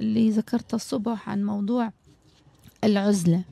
اللي ذكرتها الصبح عن موضوع العزلة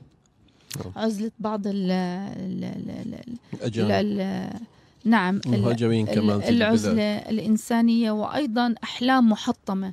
نعم. عزلة بعض ال ال ال ال أجانب ال ال نعم ال- مهاجرين كمان في. العزلة الإنسانية وأيضا أحلام محطمة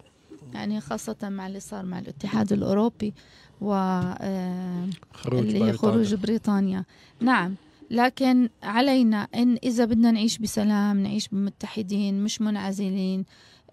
يعني خاصة مع اللي صار مع الاتحاد الأوروبي و آه، خروج اللي هي بريطانيا. خروج بريطانيا نعم لكن علينا إن إذا بدنا نعيش بسلام نعيش متحدين مش منعزلين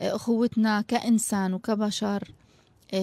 آه، أخوتنا كإنسان وكبشر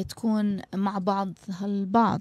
تكون مع بعض البعض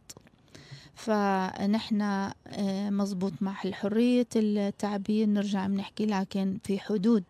فنحن آه، مزبوط مع حرية التعبير نرجع بنحكي لكن في حدود.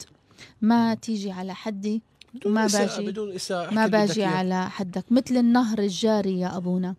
ما تيجي على حدي ما باجي- بدون إساءة ما باجي. على حدك. مثل النهر الجاري يا أبونا.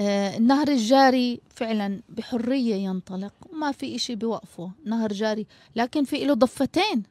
آه، النهر الجاري فعلا بحرية ينطلق. وما في إشي بوقفه نهر جاري. لكن في له ضفتين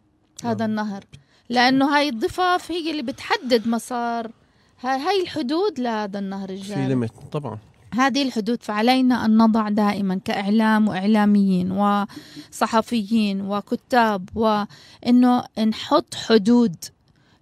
هذا نعم. النهر. لأنه هاي الضفاف هي اللي بتحدد مسار هاي الحدود لهذا النهر في الجاري. limit طبعا. هذه الحدود فعلينا أن نضع دائما كإعلام وإعلاميين وصحفيين وكتاب وأنه نحط حدود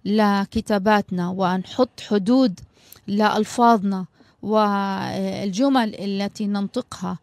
لكتاباتنا ونحط حدود لألفاظنا والجمل التي ننطقها.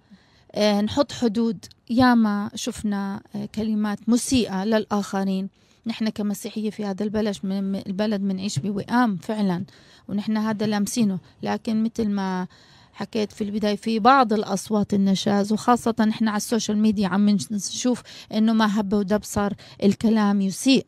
آه، نحط حدود ياما شفنا آه، كلمات مسيئة للآخرين. نحن كمسيحية في هذا البلد من البلد بنعيش بوئام فعلا. ونحن هذا لامسينه. لكن مثل ما حكيت في البداية في بعض الأصوات النشاز وخاصة إحنا على ال social media عم نشوف إنه ما هب ودب صار الكلام يسيء.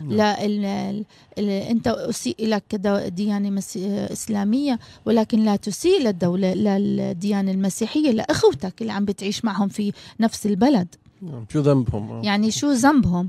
نعم. لا ال ال ال أنت أسيء لك كديانة مسي... إسلامية ولكن لا تسيء للدولة للديانة المسيحية لأخوتك اللي عم بتعيش معهم في نفس البلد. نعم. شو ذنبهم؟ يعني شو ذنبهم؟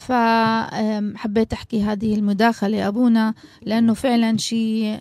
فحبيت أحكي هذه المداخلة يا ابونا لأنه فعلا شيء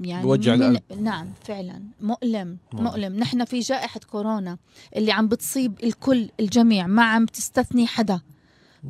يعني بوجع القلب. نعم فعلا مؤلم نعم. مؤلم. نحن في جائحة كورونا اللي عم بتصيب الكل الجميع ما عم تستثني حدا.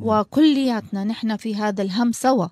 وكلياتنا نحن في هذا الهم سوا.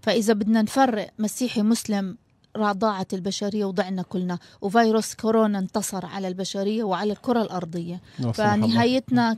فإذا بدنا نفرق مسيحي مسلم ضاعت البشرية وضعنا كلنا وفيروس كورونا انتصر على البشرية وعلى الكرة الأرضية. الله. فنهايتنا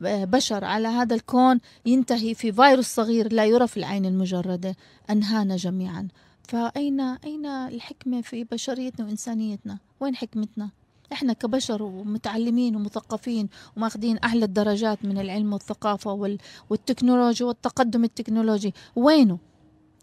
كبشر على هذا الكون ينتهي في فيروس صغير لا يرى في العين المجردة. أنهانا جميعا. فأين أين الحكمة في بشريتنا وإنسانيتنا؟ وين حكمتنا؟ إحنا كبشر ومتعلمين ومثقفين وماخذين أعلى الدرجات من العلم والثقافة وال... والتكنولوجيا والتقدم التكنولوجي. وينه؟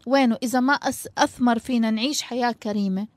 وينه؟ إذا ما أس... أثمر فينا نعيش حياة كريمة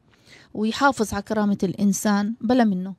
ويحافظ على كرامة الإنسان بلا منه.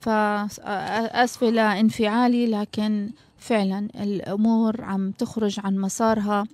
فاسفه لانفعالي لكن فعلا الأمور عم تخرج عن مسارها.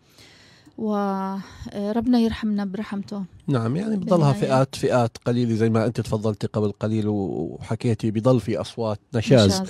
وربنا يرحمنا برحمته. نعم يعني بضلها. فئات فئات قليلة زي ما أنت تفضلتي قبل قليل وحكيتي بضل في أصوات نشاز.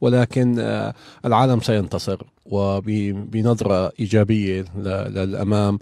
ولكن آه، العالم سينتصر وبنظرة إيجابية ل- للأمام.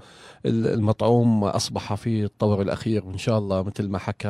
ال- المطعوم أصبح في الطور الأخير. وإن شاء الله مثل ما حكى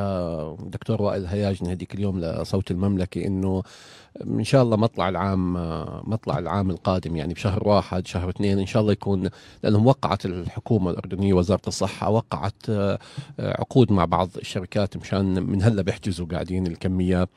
الدكتور وائل هياجن هذيك اليوم لصوت المملكة إنه إن شاء الله مطلع العام مطلع العام القادم يعني بشهر واحد شهر اثنين. إن شاء الله يكون لأنهم وقعت الحكومة الأردنية وزارة الصحة وقعت آه، عقود مع بعض الشركات مشان من هلأ بيحجزوا قاعدين الكميات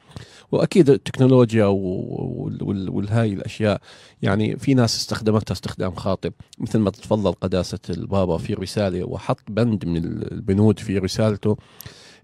وأكيد التكنولوجيا والهاي الأشياء يعني في ناس استخدمتها استخدام خاطئ. مثل ما تفضل قداسة البابا في رسالة وحط بند من البنود في رسالته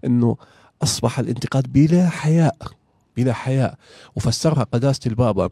إنه أصبح الانتقاد بلا حياء. بلا حياء وفسرها قداسة البابا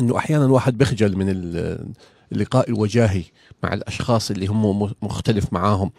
إنه أحيانا الواحد بيخجل من ال- اللقاء الوجاهي مع الأشخاص اللي هم مختلف معاهم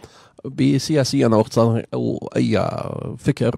بسياسيا أو اقتصاديا أو أي فكر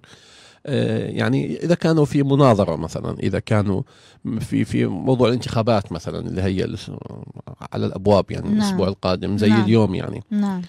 آه، يعني إذا كانوا في مناظرة مثلا إذا كانوا في في موضوع الانتخابات مثلا اللي هي على الأبواب يعني نعم. الأسبوع القادم زي نعم. اليوم يعني نعم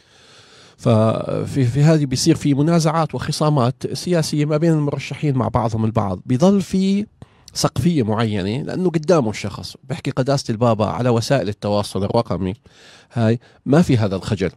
ففي في هذه بيصير في منازعات وخصامات سياسية ما بين المرشحين مع بعضهم البعض بيضل في سقفية معينة لأنه قدامه الشخص. بحكي قداسة البابا على وسائل التواصل الرقمي. هاي ما في هذا الخجل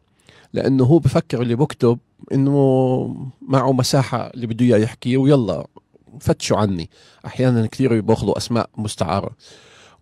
لأنه هو بفكر اللي بكتب إنه معه مساحة اللي بده إياه يحكي ويلا فتشوا عني. أحيانا كثير بياخذوا أسماء مستعارة.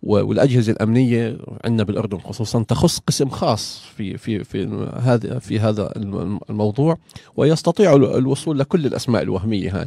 والأجهزة الأمنية عندنا بالأردن خصوصا تخص قسم خاص في في في هذا في هذا الم- الموضوع ويستطيع ال- الوصول لكل الأسماء الوهمية هاي.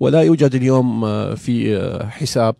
ولا يوجد اليوم آه، في آه، حساب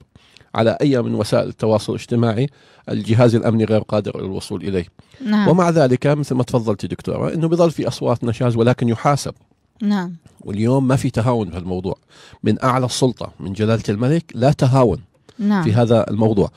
على أي من وسائل التواصل الاجتماعي الجهاز الأمني غير قادر على الوصول إليه. نعم. ومع ذلك مثل ما تفضلتي دكتورة إنه بضل في أصوات نشاز ولكن يحاسب. نعم. واليوم ما في تهاون في الموضوع. من أعلى السلطة من جلالة الملك لا تهاون نعم. في هذا الموضوع.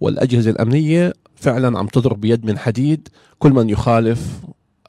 والأجهزة الأمنية فعلا عم تضرب بيد من حديد كل من يخالف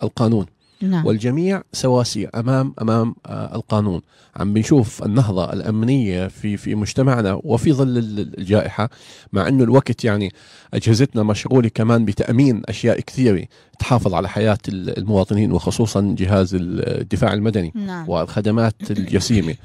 القانون. نعم. والجميع سواسية امام أمام آه، القانون. عم بنشوف النهضة الأمنية في في مجتمعنا وفي ظل ال- الجائحة مع إنه الوقت يعني أجهزتنا مشغولة كمان بتأمين أشياء كثيرة تحافظ على حياة ال- المواطنين وخصوصا جهاز ال- الدفاع المدني نعم. والخدمات الجسيمة.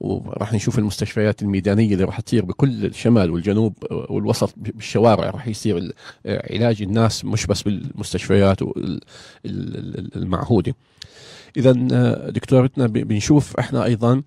وراح نشوف المستشفيات الميدانية اللي راح تصير بكل الشمال والجنوب والوسط بالشوارع راح يصير علاج الناس مش بس بالمستشفيات المعهودة. اذا دكتورتنا بنشوف إحنا أيضا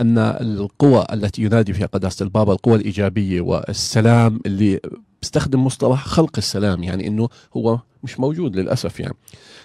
أن القوى التي ينادي فيها قداسة البابا القوى الإيجابية والسلام اللي بيستخدم مصطلح خلق السلام يعني إنه هو مش موجود للأسف يعني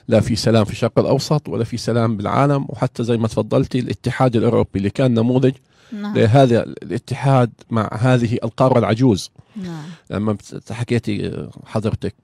لا في سلام في الشرق الأوسط ولا في سلام بالعالم وحتى زي ما تفضلتي الاتحاد الأوروبي اللي كان نموذج نعم. لهذا الاتحاد مع هذه القارة العجوز نعم. لما حكيتي حضرتك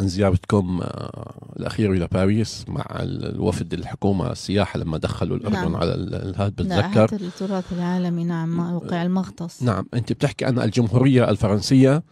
عن زيارتكم آه، الأخيرة إلى باريس مع الوفد الحكومة السياحة لما دخلوا الأردن نعم. على هذا بتذكر التراث العالمي نعم موقع المغطس نعم أنت بتحكي عن الجمهورية الفرنسية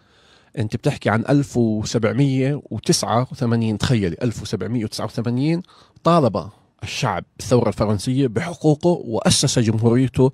أنت بتحكي عن 1789 تخيلي 1789 طالب الشعب الثورة الفرنسية بحقوقه وأسس جمهوريته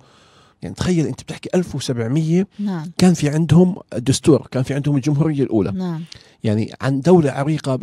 يعني تخيل انت بتحكي 1700 نعم. كان في عندهم دستور كان في عندهم الجمهورية الأولى نعم. يعني عن دولة عريقة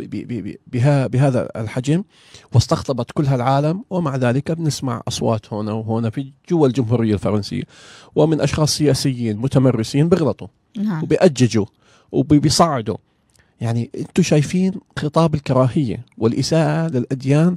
بها بهذا الحجم واستقطبت كل هالعالم ومع ذلك بنسمع أصوات هنا وهنا في جوا الجمهورية الفرنسية ومن أشخاص سياسيين متمرسين بيغلطوا نعم. وبيأججوا وبيصعدوا. يعني أنتم شايفين خطاب الكراهية والإساءة للأديان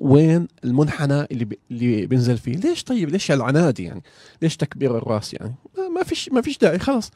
وين المنحنى اللي اللي بينزل فيه. ليش طيب؟ ليش العناد يعني؟ ليش تكبير الرأس يعني؟ ما فيش ما فيش داعي خلاص.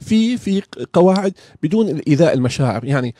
في في قواعد بدون إيذاء المشاعر. يعني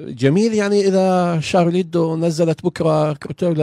جميل يعني إذا شارليدو نزلت بكرة كرتور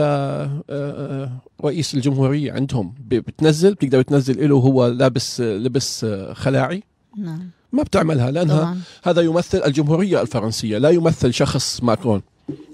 رئيس الجمهورية عندهم بتنزل بتقدر تنزل له هو لابس لبس خلاعي؟ نعم. ما بتعملها لأنها طبعا. هذا يمثل الجمهورية الفرنسية لا يمثل شخص ماكرون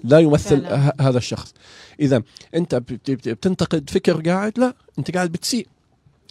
لا يمثل فعلا. هذا الشخص إذا أنت بتنتقد فكر قاعد لا أنت قاعد بتسيء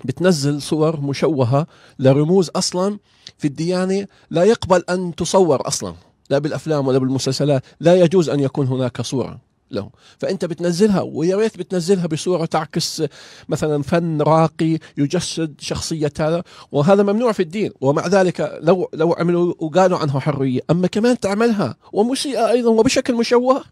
بتنزل صور مشوهة لرموز أصلا في الديانة لا يقبل أن تصور أصلا لا بالأفلام ولا بالمسلسلات لا يجوز أن يكون هناك صورة له فأنت بتنزلها ويا ريت بتنزلها بصورة تعكس مثلا فن راقي يجسد شخصية هذا. وهذا ممنوع في الدين. ومع ذلك لو لو عملوا وقالوا عنها حرية أما كمان تعملها. ومسيئة أيضا وبشكل مشوه.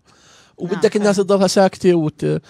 وبدك الناس تضلها ساكتة وت...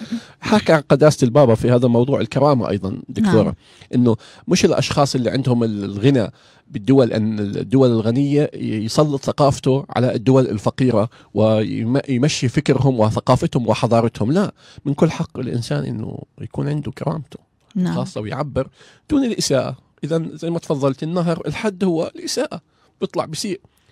حكى عن قداسة البابا في هذا الموضوع الكرامة أيضا دكتورة. نعم. إنه مش الأشخاص اللي عندهم الغنى بالدول أن الدول الغنية يسلط ثقافته على الدول الفقيرة ويمشي فكرهم وثقافتهم وحضارتهم. لا من كل حق الإنسان إنه يكون عنده كرامته نعم. خاصة ويعبر دون الإساءة. اذا زي ما تفضلت النهر الحد هو الإساءة بيطلع بسيء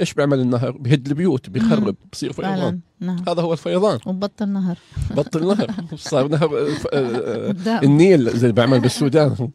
إيش بيعمل النهر؟ بهد البيوت بيخرب بصير فيضان. نعم. هذا هو الفيضان. وبطل نهر. بطل نهر. صار نهر آه، آه، النيل زي بيعمل بالسودان.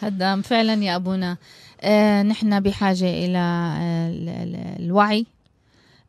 هدام فعلا يا أبونا. آه نحن بحاجة إلى آه الوعي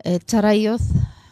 التريث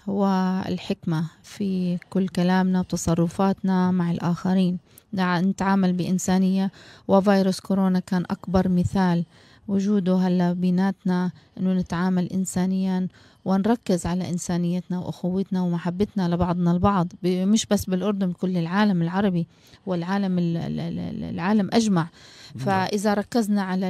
والحكمة في كل كلامنا وتصرفاتنا مع الآخرين. نتعامل بإنسانية وفيروس كورونا كان أكبر مثال وجوده هلا بيناتنا إنه نتعامل انسانيا ونركز على إنسانيتنا وأخوتنا ومحبتنا لبعضنا البعض مش بس بالأردن بكل العالم العربي والعالم العالم أجمع. نعم. فإذا ركزنا على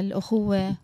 الأخوة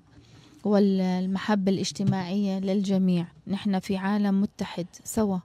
والمحبة الاجتماعية للجميع نحن في عالم متحد سوا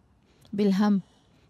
بالهم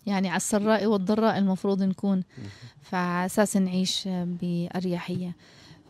يعني على السراء والضراء المفروض نكون. فعلى أساس نعيش بأريحية.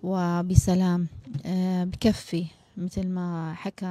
وبسلام. آه، بكفي مثل ما حكى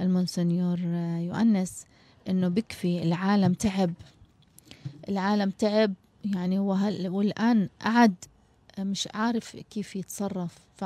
المونسنيور يؤنس إنه بكفي العالم تعب. العالم تعب يعني وهل والآن قعد مش عارف كيف يتصرف. ف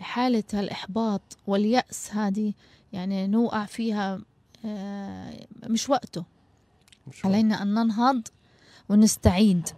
حالة الإحباط واليأس هذه يعني نوقع فيها آه، مش وقته. مش علينا أن ننهض ونستعيد.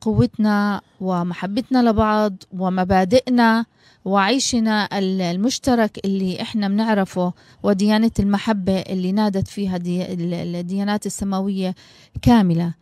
قوتنا ومحبتنا لبعض ومبادئنا وعيشنا المشترك اللي إحنا بنعرفه وديانة المحبة اللي نادت فيها دي الديانات السماوية كاملة.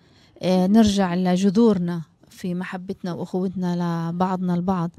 آه نرجع لجذورنا في محبتنا واخوتنا لبعضنا البعض.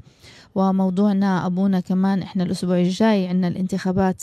وموضوعنا أبونا كمان إحنا الأسبوع الجاي عندنا الانتخابات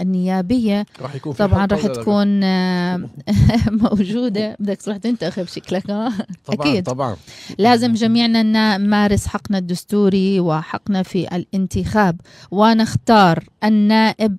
النيابية. راح يكون طبعا راح تكون آه، موجودة. بدك تروح تنتخب شكلك طبعا أكيد. طبعا. لازم جميعنا نمارس حقنا الدستوري وحقنا في الانتخاب. ونختار النائب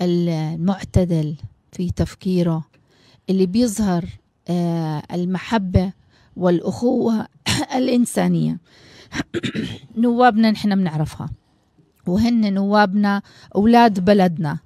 المعتدل في تفكيره اللي بيظهر آه، المحبة والأخوة الإنسانية. نوابنا نحن بنعرفها. وهن نوابنا أولاد بلدنا.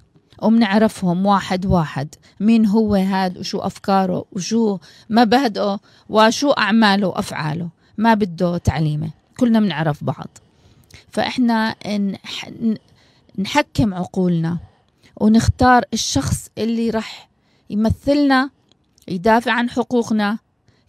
وبنعرفهم واحد واحد. مين هو هاد؟ وشو أفكاره؟ وشو مبادئه؟ وشو أعماله؟ وأفعاله. ما بده تعليمة. كلنا بنعرف بعض. فإحنا نح- نحكم عقولنا. ونختار الشخص اللي رح يمثلنا يدافع عن حقوقنا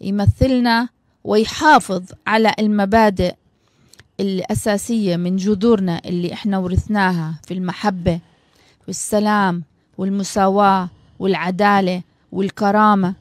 يمثلنا ويحافظ على المبادئ الأساسية من جذورنا اللي إحنا ورثناها في المحبة والسلام والمساواة والعدالة والكرامة.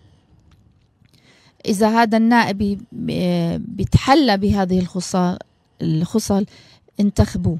إذا هذا النائب بيتحلى بهذه الخصال الخصل انتخبوه.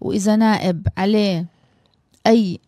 وإذا نائب عليه أي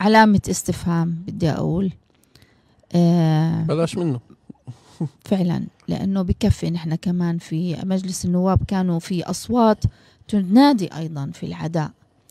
علامة استفهام بدي أقول آه بلاش منه. فعلا. لأنه بكفي نحن كمان في مجلس النواب كانوا في أصوات تنادي أيضا في العداء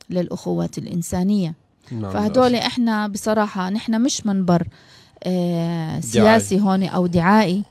للأخوات الإنسانية نعم فهدول للأسف. إحنا بصراحة نحن مش منبر آه سياسي هون أو دعائي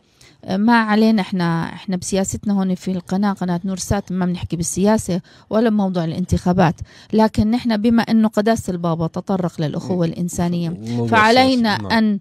آه، ما علينا إحنا إحنا بسياستنا هون في القناة قناة نور سات ما بنحكي بالسياسة ولا بموضوع الانتخابات لكن نحن بما إنه قداسة البابا تطرق للأخوة الإنسانية فعلينا. نعم. أن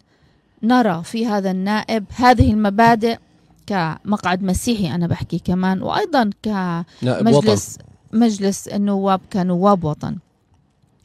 نرى في هذا النائب هذه المبادئ كمقعد مسيحي أنا بحكي كمان وأيضا كمجلس مجلس النواب كنواب وطن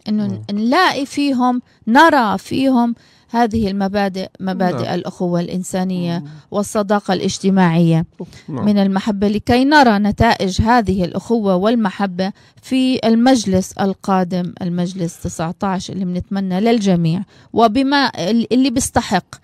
إنه مم. نلاقي فيهم نرى فيهم هذه المبادئ مبادئ نعم. الأخوة الإنسانية والصداقة الاجتماعية نعم. من المحبة لكي نرى نتائج هذه الأخوة والمحبة في المجلس القادم المجلس 19 اللي بنتمنى للجميع وبما اللي بيستحق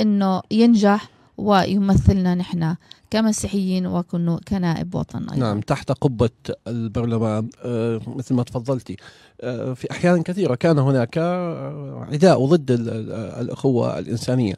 إنه ينجح ويمثلنا نحن كمسيحيين وكنو كنائب وطن أيضا. نعم تحت قبة البرلمان آه، مثل ما تفضلتي آه، في أحيان كثيرة كان هناك آه، عداء ضد ال- ال- الأخوة الإنسانية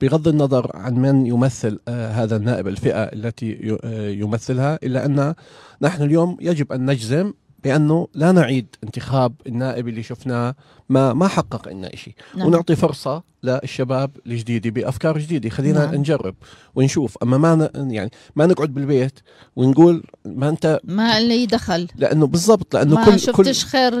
بغض النظر عن من يمثل هذا النائب الفئة التي يمثلها إلا أن نحن اليوم يجب أن نجزم بأنه لا نعيد انتخاب النائب اللي شفناه ما ما حقق لنا شيء نعم. ونعطي فرصة للشباب الجديدة بأفكار جديدة. خلينا نعم. نجرب ونشوف. أما ما ن- يعني ما نقعد بالبيت ونقول ما أنت ما اللي دخل. لأنه بالضبط لأنه ما كل كل شفتش خير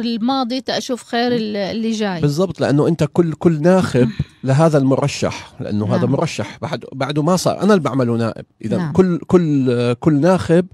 الماضي تأشوف خير ال- اللي جاي. بالضبط لأنه أنت كل كل ناخب لهذا المرشح هذا نعم. مرشح. بعد بعده ما صار أنا اللي بعمله نائب. إذا نعم. كل كل كل ناخب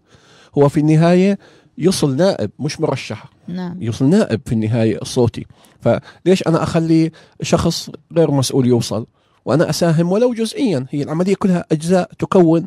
هو في النهاية يصل نائب مش مرشح نعم. يوصل نائب في النهاية الصوتي فليش أنا أخلي شخص غير مسؤول يوصل؟ وأنا أساهم ولو جزئيا. هي العملية كلها أجزاء تكون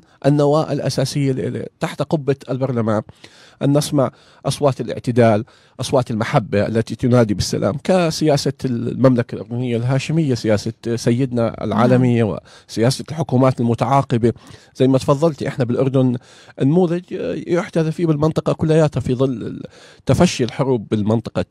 ل- ل- تحت قبة البرلمان. أن نسمع أصوات الاعتدال أصوات المحبة التي تنادي بالسلام كسياسة المملكة الأردنية الهاشمية سياسة سيدنا العالمية وسياسة الحكومات المتعاقبة. زي ما تفضلتي إحنا بالأردن نموذج يحتذى فيه بالمنطقة كلياتها في ظل تفشي الحروب بالمنطقة.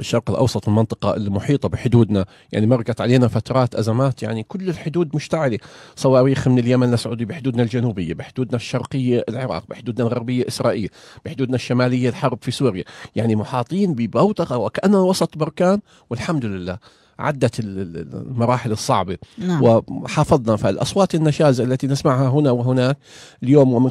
الشرق الأوسط المنطقة المحيطة بحدودنا. يعني مرقت علينا فترات أزمات يعني كل الحدود مشتعلة. صواريخ من اليمن للسعودية بحدودنا الجنوبية بحدودنا الشرقية العراق بحدودنا الغربية إسرائيل بحدودنا الشمالية الحرب في سوريا. يعني محاطين ببوتقه وكاننا وسط بركان والحمد لله عدت ال- ال- المراحل الصعبة. نعم. وحافظنا فالأصوات النشاز التي نسمعها هنا وهناك اليوم ومن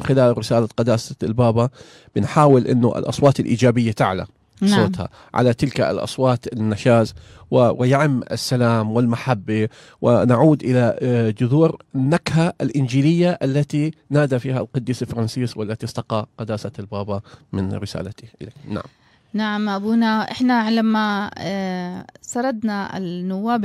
خلال رسالة قداسة البابا بنحاول أنه الأصوات الإيجابية تعلى. نعم. صوتها. على تلك الأصوات النشاز ويعم السلام والمحبة. ونعود إلى آه، جذور النكهة الإنجيلية التي نادى فيها القديس فرانسيس والتي استقى قداسة البابا من رسالته إليه. نعم. نعم أبونا. إحنا لما آه، سردنا النواب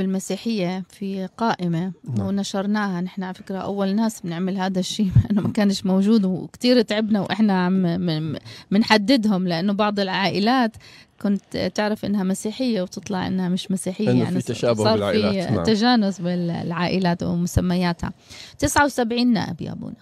المسيحية في قائمة نعم. ونشرناها نحن على فكرة أول ناس بنعمل هذا الشيء. لأنه ما كانش موجود وكتير تعبنا وإحنا عم بنحددهم لأنه بعض العائلات كنت تعرف إنها مسيحية وتطلع إنها مش مسيحية. إنه يعني في تشابه صار بالعائلات، في نعم. تجانس بالعائلات ومسمياتها 79 نائب يا أبونا.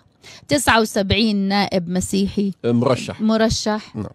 79 نائب مسيحي. مرشح. مرشح. نعم.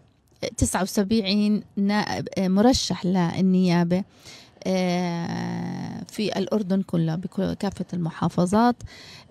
79 نائب آه، مرشح للنيابة آه، في الأردن كلها بكافة المحافظات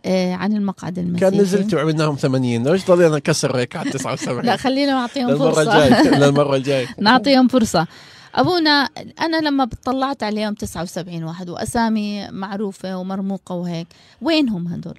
آه، عن المقعد المسيحي. كان نزلت وعملناهم 80 ليش ضلينا نكسر هيك على 79 لا خلينا نعطيهم للمرة فرصة. الجاية للمرة الجاية نعطيهم فرصة. أبونا أنا لما طلعت عليهم 79 واحد وأسامي معروفة ومرموقة وهيك وينهم هدول؟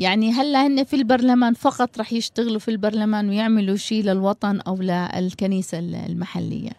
يعني هلا هن في البرلمان فقط رح يشتغلوا في البرلمان ويعملوا شيء للوطن أو للكنيسة المحلية.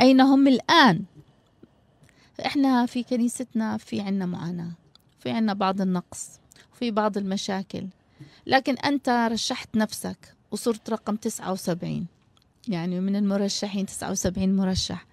أين هم الآن؟ إحنا في كنيستنا في عنا معاناة في عنا بعض النقص في بعض المشاكل. لكن أنت رشحت نفسك وصرت رقم 79 يعني من المرشحين 79 مرشح.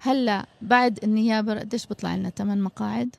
هلا بعد النيابة قديش بيطلع لنا؟ 8 مقاعد؟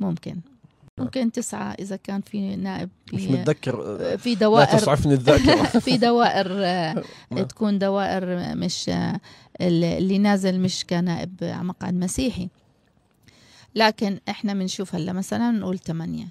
ممكن. ممكن تسعة إذا كان في نائب مش متذكر. في لا دوائر تصعفني الذاكرة. في دوائر آه، نعم. تكون دوائر مش آه، اللي نازل مش كنائب مقعد مسيحي. لكن إحنا بنشوف هلأ مثلا نقول ثمانية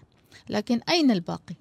لكن أين الباقي؟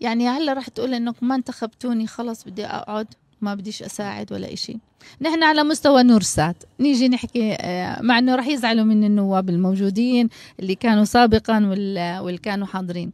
يعني هلأ رح تقول انك ما انتخبتوني خلص بدي أقعد. ما بديش أساعد ولا إشي. نحن على مستوى نورسات نيجي نحكي آه، مع إنه رح يزعلوا من النواب الموجودين اللي كانوا سابقا وال- واللي كانوا حاضرين.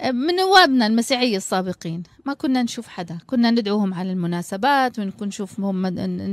آه، من نوابنا المسيحية السابقين ما كنا نشوف حدا. كنا ندعوهم على المناسبات ونكون نشوفهم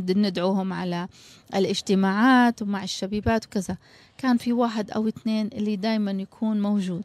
ندعوهم على الاجتماعات ومع الشبيبات وكذا. كان في واحد أو اثنين اللي دايما يكون موجود.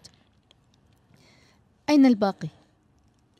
أين الباقي؟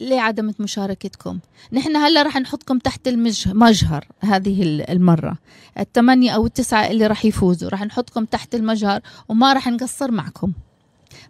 ليه عدمت مشاركتكم؟ نحن هلا رح نحطكم تحت المجهر هذه ال- المرة. الثمانية أو التسعة اللي رح يفوزوا رح نحطكم تحت المجهر وما رح نقصر معكم.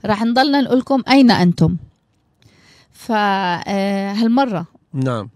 رح نضلنا نقولكم أين أنتم. فهالمرة نعم.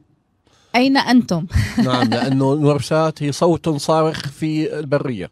أين أنتم؟ نعم لأنه نورسات هي صوت صارخ في البرية.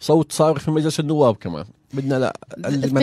صوت صارخ في مجلس النواب كمان. بدنا لا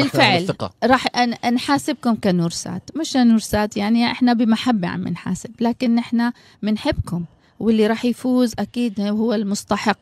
بالفعل. راح أن- نحاسبكم كنورسات. مش نورسات يعني إحنا بمحبة عم نحاسب لكن نحن بنحبكم واللي راح يفوز أكيد هو المستحق.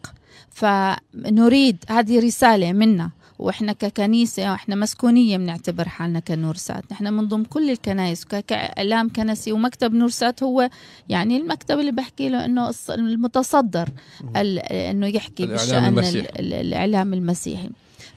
فنريد هذه رسالة منا. وإحنا ككنيسة وإحنا مسكونية بنعتبر حالنا كنورسات. نحن من ضمن كل الكنائس كإعلام كنسي ومكتب نورسات هو يعني المكتب اللي بحكي له إنه المتصدر. ال- إنه يحكي الإعلام بالشأن المسيحي.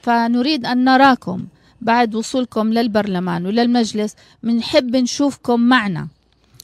فنريد أن نراكم بعد وصولكم للبرلمان وللمجلس بنحب نشوفكم معنا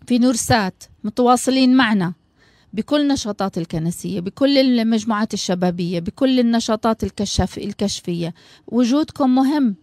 في نورسات متواصلين معنا بكل نشاطات الكنسية بكل المجموعات الشبابية بكل النشاطات الكشف الكشفية. وجودكم مهم.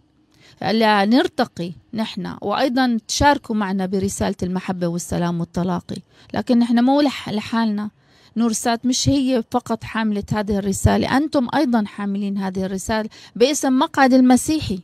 لا نرتقي نحن وأيضا تشاركوا معنا برسالة المحبة والسلام والتلاقي. لكن نحن مو لح- لحالنا. نورسات مش هي فقط حاملة هذه الرسالة أنتم أيضا حاملين هذه الرسالة باسم مقعد المسيحي.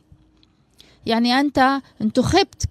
يعني أنت انتخبت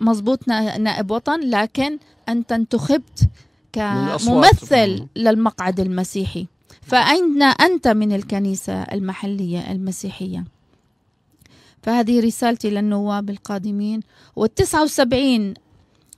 مزبوط نا- نائب وطن لكن أنت انتخبت. كممثل للمقعد المسيحي. فأين أنت من الكنيسة المحلية المسيحية؟ فهذه رسالتي للنواب القادمين. والتسعة وسبعين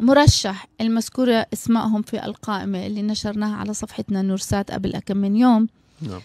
مرشح المذكورة اسمائهم في القائمة اللي نشرناها على صفحتنا نورسات قبل كم من يوم. نعم.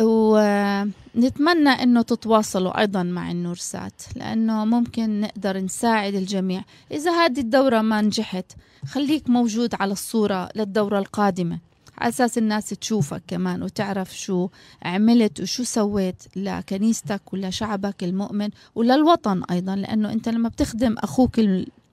ونتمنى إنه تتواصلوا أيضا مع النورسات لأنه ممكن نقدر نساعد الجميع. إذا هذه الدورة ما نجحت خليك موجود على الصورة للدورة القادمة. على أساس الناس تشوفك كمان وتعرف شو عملت وشو سويت لكنيستك ولشعبك المؤمن وللوطن أيضا لأنه أنت لما بتخدم أخوك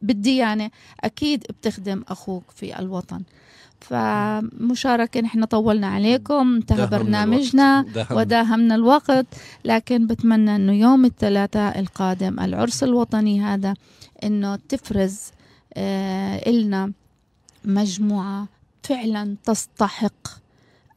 بالديانة أكيد بتخدم أخوك في الوطن. فمشاركة نحن طولنا عليكم انتهى برنامجنا. وداهمنا الوقت. لكن بتمنى إنه يوم الثلاثاء القادم العرس الوطني هذا إنه تفرز آه إلنا مجموعة فعلا تستحق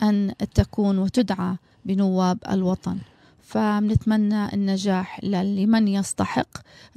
أن تكون وتدعى بنواب الوطن. فبنتمنى النجاح لمن يستحق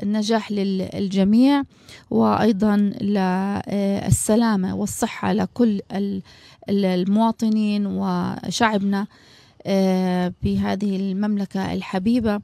النجاح للجميع وأيضا للسلامة والصحة لكل ال- ال- المواطنين وشعبنا آه، بهذه المملكة الحبيبة.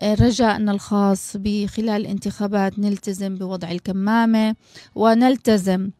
آه، رجاءنا الخاص بخلال الانتخابات نلتزم بوضع الكمامة ونلتزم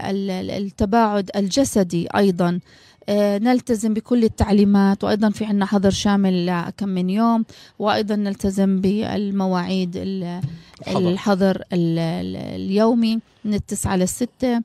بالتباعد الجسدي أيضا. آه، نلتزم بكل التعليمات وأيضا في عنا حظر شامل لكم من يوم وأيضا نلتزم بالمواعيد ال- الحظر. الحظر ال- ال- اليومي من التسعة للستة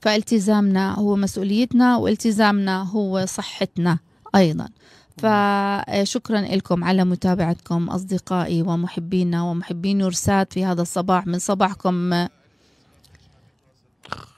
فالتزامنا هو مسؤوليتنا والتزامنا هو صحتنا أيضا. فشكرا لكم على متابعتكم أصدقائي ومحبينا ومحبين نورسات في هذا الصباح. من صباحكم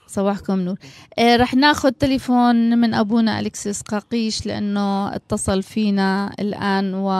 صباحكم نور. آه رح ناخذ تليفون من أبونا أليكسيس قاقيش لأنه اتصل فينا الآن و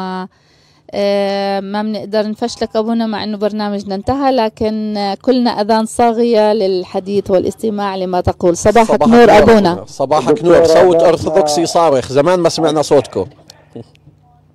آه، ما بنقدر نفشلك أبونا مع أنه برنامجنا انتهى لكن آه، كلنا أذان صاغية للحديث والاستماع لما تقول. صباحك صباحك نور أبونا. صباحك نور. صوت. أرثوذكسي صارخ زمان ما سمعنا صوتكم.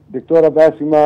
دكتورة باسمة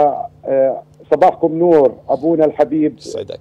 آه، صباحكم نور. أبونا الحبيب. يسعدك.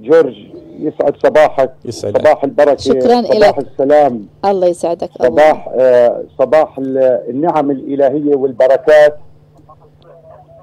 جورج يسعد صباحك. يسعدك. صباح البركة شكراً صباح إلك. السلام. الله يسعدك صباح آه، صباح ال- النعم الإلهية والبركات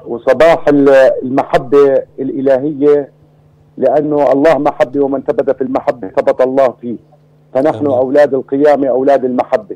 وصباح ال- المحبة الإلهية لأنه الله محبة ومن ثبت في المحبة ثبت الله فيه. فنحن آمين. أولاد القيامة أولاد المحبة.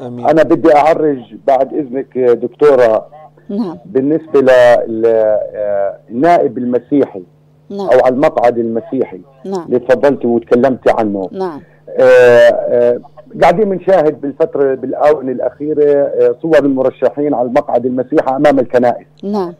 آمين. أنا بدي أعرج بعد إذنك يا دكتورة. نعم. بالنسبة للنائب المسيحي. نعم. أو على المقعد المسيحي. نعم. اللي تفضلتي وتكلمتي عنه. نعم. آه، آه، قاعدين بنشاهد بالفترة بالآونة الأخيرة آه، صور المرشحين على المقعد المسيحي أمام الكنائس. نعم.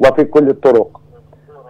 وفي كل الطرق.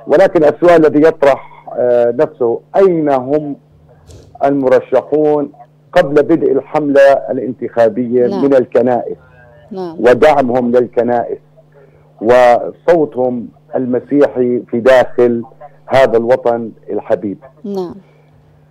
ولكن السؤال الذي يطرح آه، نفسه أين هم المرشحون قبل بدء الحملة الانتخابية نعم. من الكنائس؟ نعم. ودعمهم للكنائس. وصوتهم المسيحي في داخل هذا الوطن الحبيب. نعم.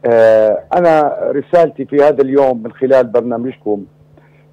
آه، أنا رسالتي في هذا اليوم من خلال برنامجكم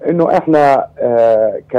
إنه إحنا آه، ك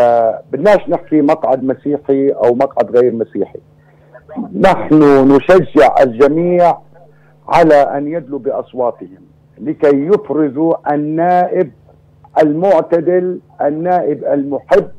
بدناش نحكي مقعد مسيحي أو مقعد غير مسيحي. نحن نشجع الجميع على أن يدلوا بأصواتهم لكي يفرزوا النائب المعتدل النائب المحب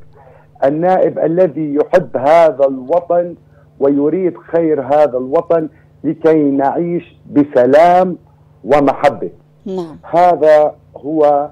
النائب الذي يحب هذا الوطن ويريد خير هذا الوطن لكي نعيش بسلام ومحبة. نعم. هذا هو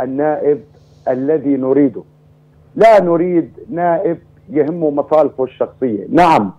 النائب الذي نريده. لا نريد نائب يهمه مصالحه الشخصية. نعم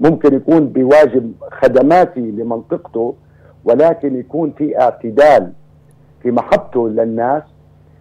ممكن يكون بواجب خدماتي لمنطقته ولكن يكون في اعتدال في محبته للناس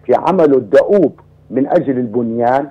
في عمله الدؤوب من أجل البنيان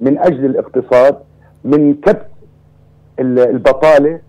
من أجل الاقتصاد من كبت البطالة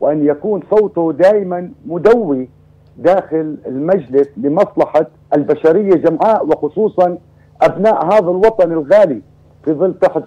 وأن يكون صوته دائما مدوي داخل المجلس لمصلحة البشرية جمعاء وخصوصا أبناء هذا الوطن الغالي في ظل تحت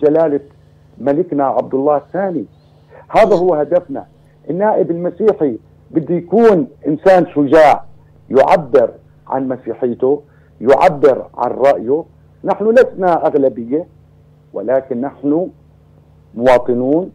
جلالة ملكنا عبد الله الثاني. هذا هو هدفنا. النائب المسيحي بده يكون إنسان شجاع يعبر عن مسيحيته يعبر عن رأيه. نحن لسنا أغلبية ولكن نحن مواطنون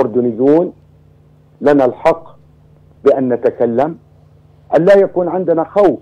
اردنيون لنا الحق بأن نتكلم أن لا يكون عندنا خوف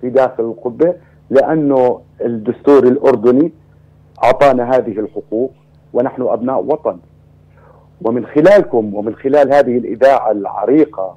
في داخل القبة لأنه الدستور الأردني أعطانا هذه الحقوق ونحن أبناء وطن. ومن خلالكم ومن خلال هذه الإذاعة العريقة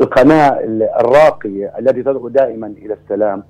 والقناه الراقية التي تدعو دائما إلى السلام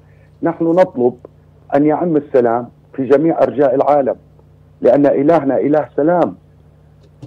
نحن نطلب أن يعم السلام في جميع أرجاء العالم. لأن إلهنا إله سلام.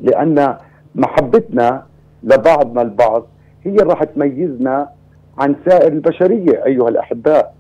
لأن محبتنا لبعضنا البعض هي راح تميزنا عن سائر البشرية أيها الأحباء.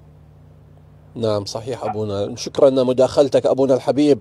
نعم صحيح أبونا. شكرا مداخلتك أبونا الحبيب.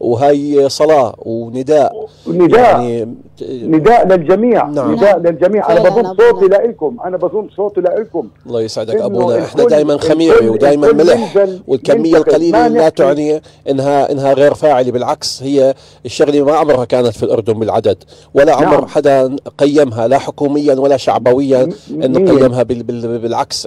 وهي صلاة ونداء. نداء يعني نداء للجميع نعم. نداء للجميع أنا بضم أبونا. صوتي لكم أنا بضم صوتي لكم الله يسعدك أبونا إحنا دائما خميري ودائما ملح والكمية. القليلة لا تعني انها إنها غير فاعلة بالعكس هي الشغلة ما عمرها كانت في الأردن بالعدد ولا عمر نعم. حدا قيمها لا حكوميا ولا شعبويا إنه؟ قيمها بال بال بالعكس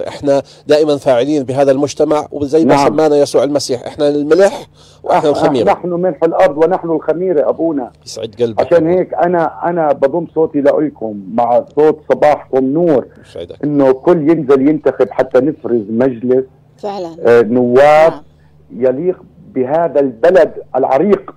إحنا دائما فاعلين بهذا المجتمع وزي ما نعم. سمانا يسوع المسيح إحنا الملح وإحنا أح- الخميرة نحن ملح الأرض ونحن الخميرة أبونا يسعد قلبك عشان هيك أنا أنا بضم صوتي لكم مع صوت صباحكم نور يسعدك إنه كل ينزل ينتخب حتى نفرز مجلس فعلا. آه، نواب نعم. يليق بهذا البلد العريق.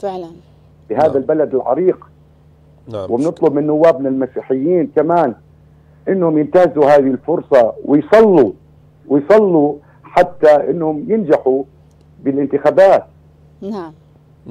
فعلا. بهذا نعم. البلد العريق. نعم. وبنطلب من نوابنا المسيحيين كمان إنهم ينتهزوا هذه الفرصة ويصلوا ويصلوا حتى إنهم ينجحوا بالانتخابات. نعم.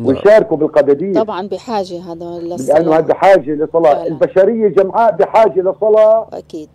ويشاركوا بالقداديس طبعا بحاجة هذا لأنه للصلاة هذا بحاجة لصلاة. فعلا. البشرية جمعاء بحاجة لصلاة. أكيد.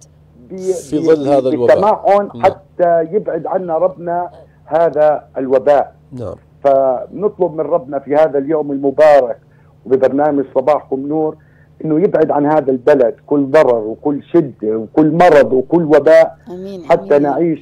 بي- في بي- ظل هذا الوباء. نعم. حتى يبعد عنا ربنا هذا الوباء. نعم. فنطلب من ربنا في هذا اليوم المبارك وببرنامج صباحكم نور إنه يبعد عن هذا البلد كل ضرر وكل شدة وكل مرض وكل وباء. أمين حتى أمين. نعيش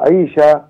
عيشة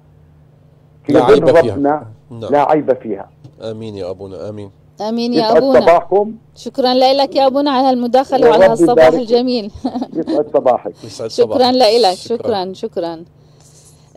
في لا عيب ظل فيها. ربنا نعم. لا عيب فيها. آمين يا أبونا آمين. آمين يا أبونا. صباحكم. شكرا لك يا أبونا على هالمداخله وعلى هالصباح. الجميل. يسعد صباحك. يسعد شكرا. لك شكرا. شكرا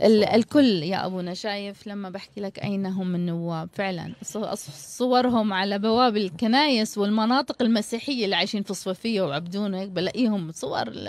ال- الكل يا أبونا شايف لما بحكي لك أين هم النواب. فعلا ص- صورهم على بوابه الكنايس والمناطق المسيحية اللي عايشين في الصفيه وعبدون هيك بلاقيهم صور ال-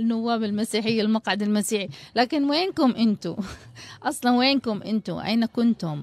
النواب المسيحية المقعد المسيحي. لكن وينكم أنتم أصلا وينكم أنتم أين كنتم؟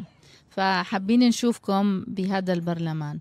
فحابين نشوفكم بهذا البرلمان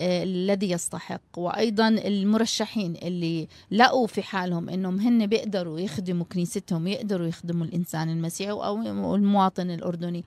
آه، الذي يستحق. وأيضا المرشحين اللي لقوا في حالهم إنهم هن بيقدروا يخدموا كنيستهم يقدروا يخدموا الإنسان المسيحي أو المواطن الأردني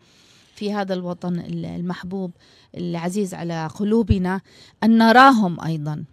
في هذا الوطن المحبوب العزيز على قلوبنا. أن نراهم أيضا.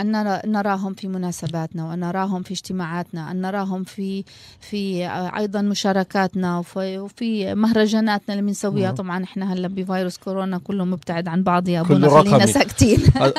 أن نرى- نراهم في مناسباتنا وأن نراهم في اجتماعاتنا أن نراهم في في أيضا مشاركاتنا وفي, مهرجاناتنا اللي بنسويها. مم. طبعا إحنا هلأ بفيروس كورونا كله مبتعد عن بعض يا كله أبونا خلينا. ساكتين.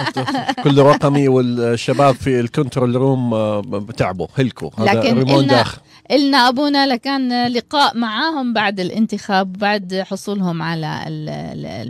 كل رقمي والشباب في ال control room آه، بتعبوا هلكوا. هذا لكن ريمون إلنا- داخل إلنا أبونا لكان لقاء معاهم بعد الانتخاب بعد حصولهم على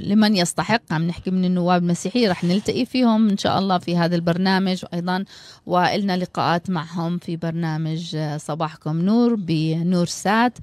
لمن يستحق. عم نحكي من النواب المسيحية رح نلتقي فيهم إن شاء الله في هذا البرنامج. وأيضا وإلنا لقاءات معهم في برنامج صباحكم نور بنور سات.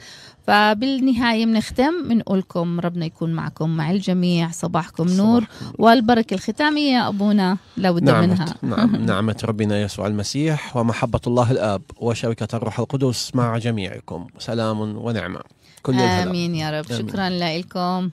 فبالنهاية بنختم بنقول لكم ربنا يكون معكم مع الجميع صباحكم نور والبركة الختامية يا أبونا لابد منها. نعمة نعم نعمة ربنا يسوع المسيح ومحبة الله الآب وشركة الروح القدس مع جميعكم. سلام ونعمة. كل آمين يا رب. آمين. شكرا لكم.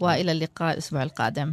وإلى اللقاء الأسبوع القادم.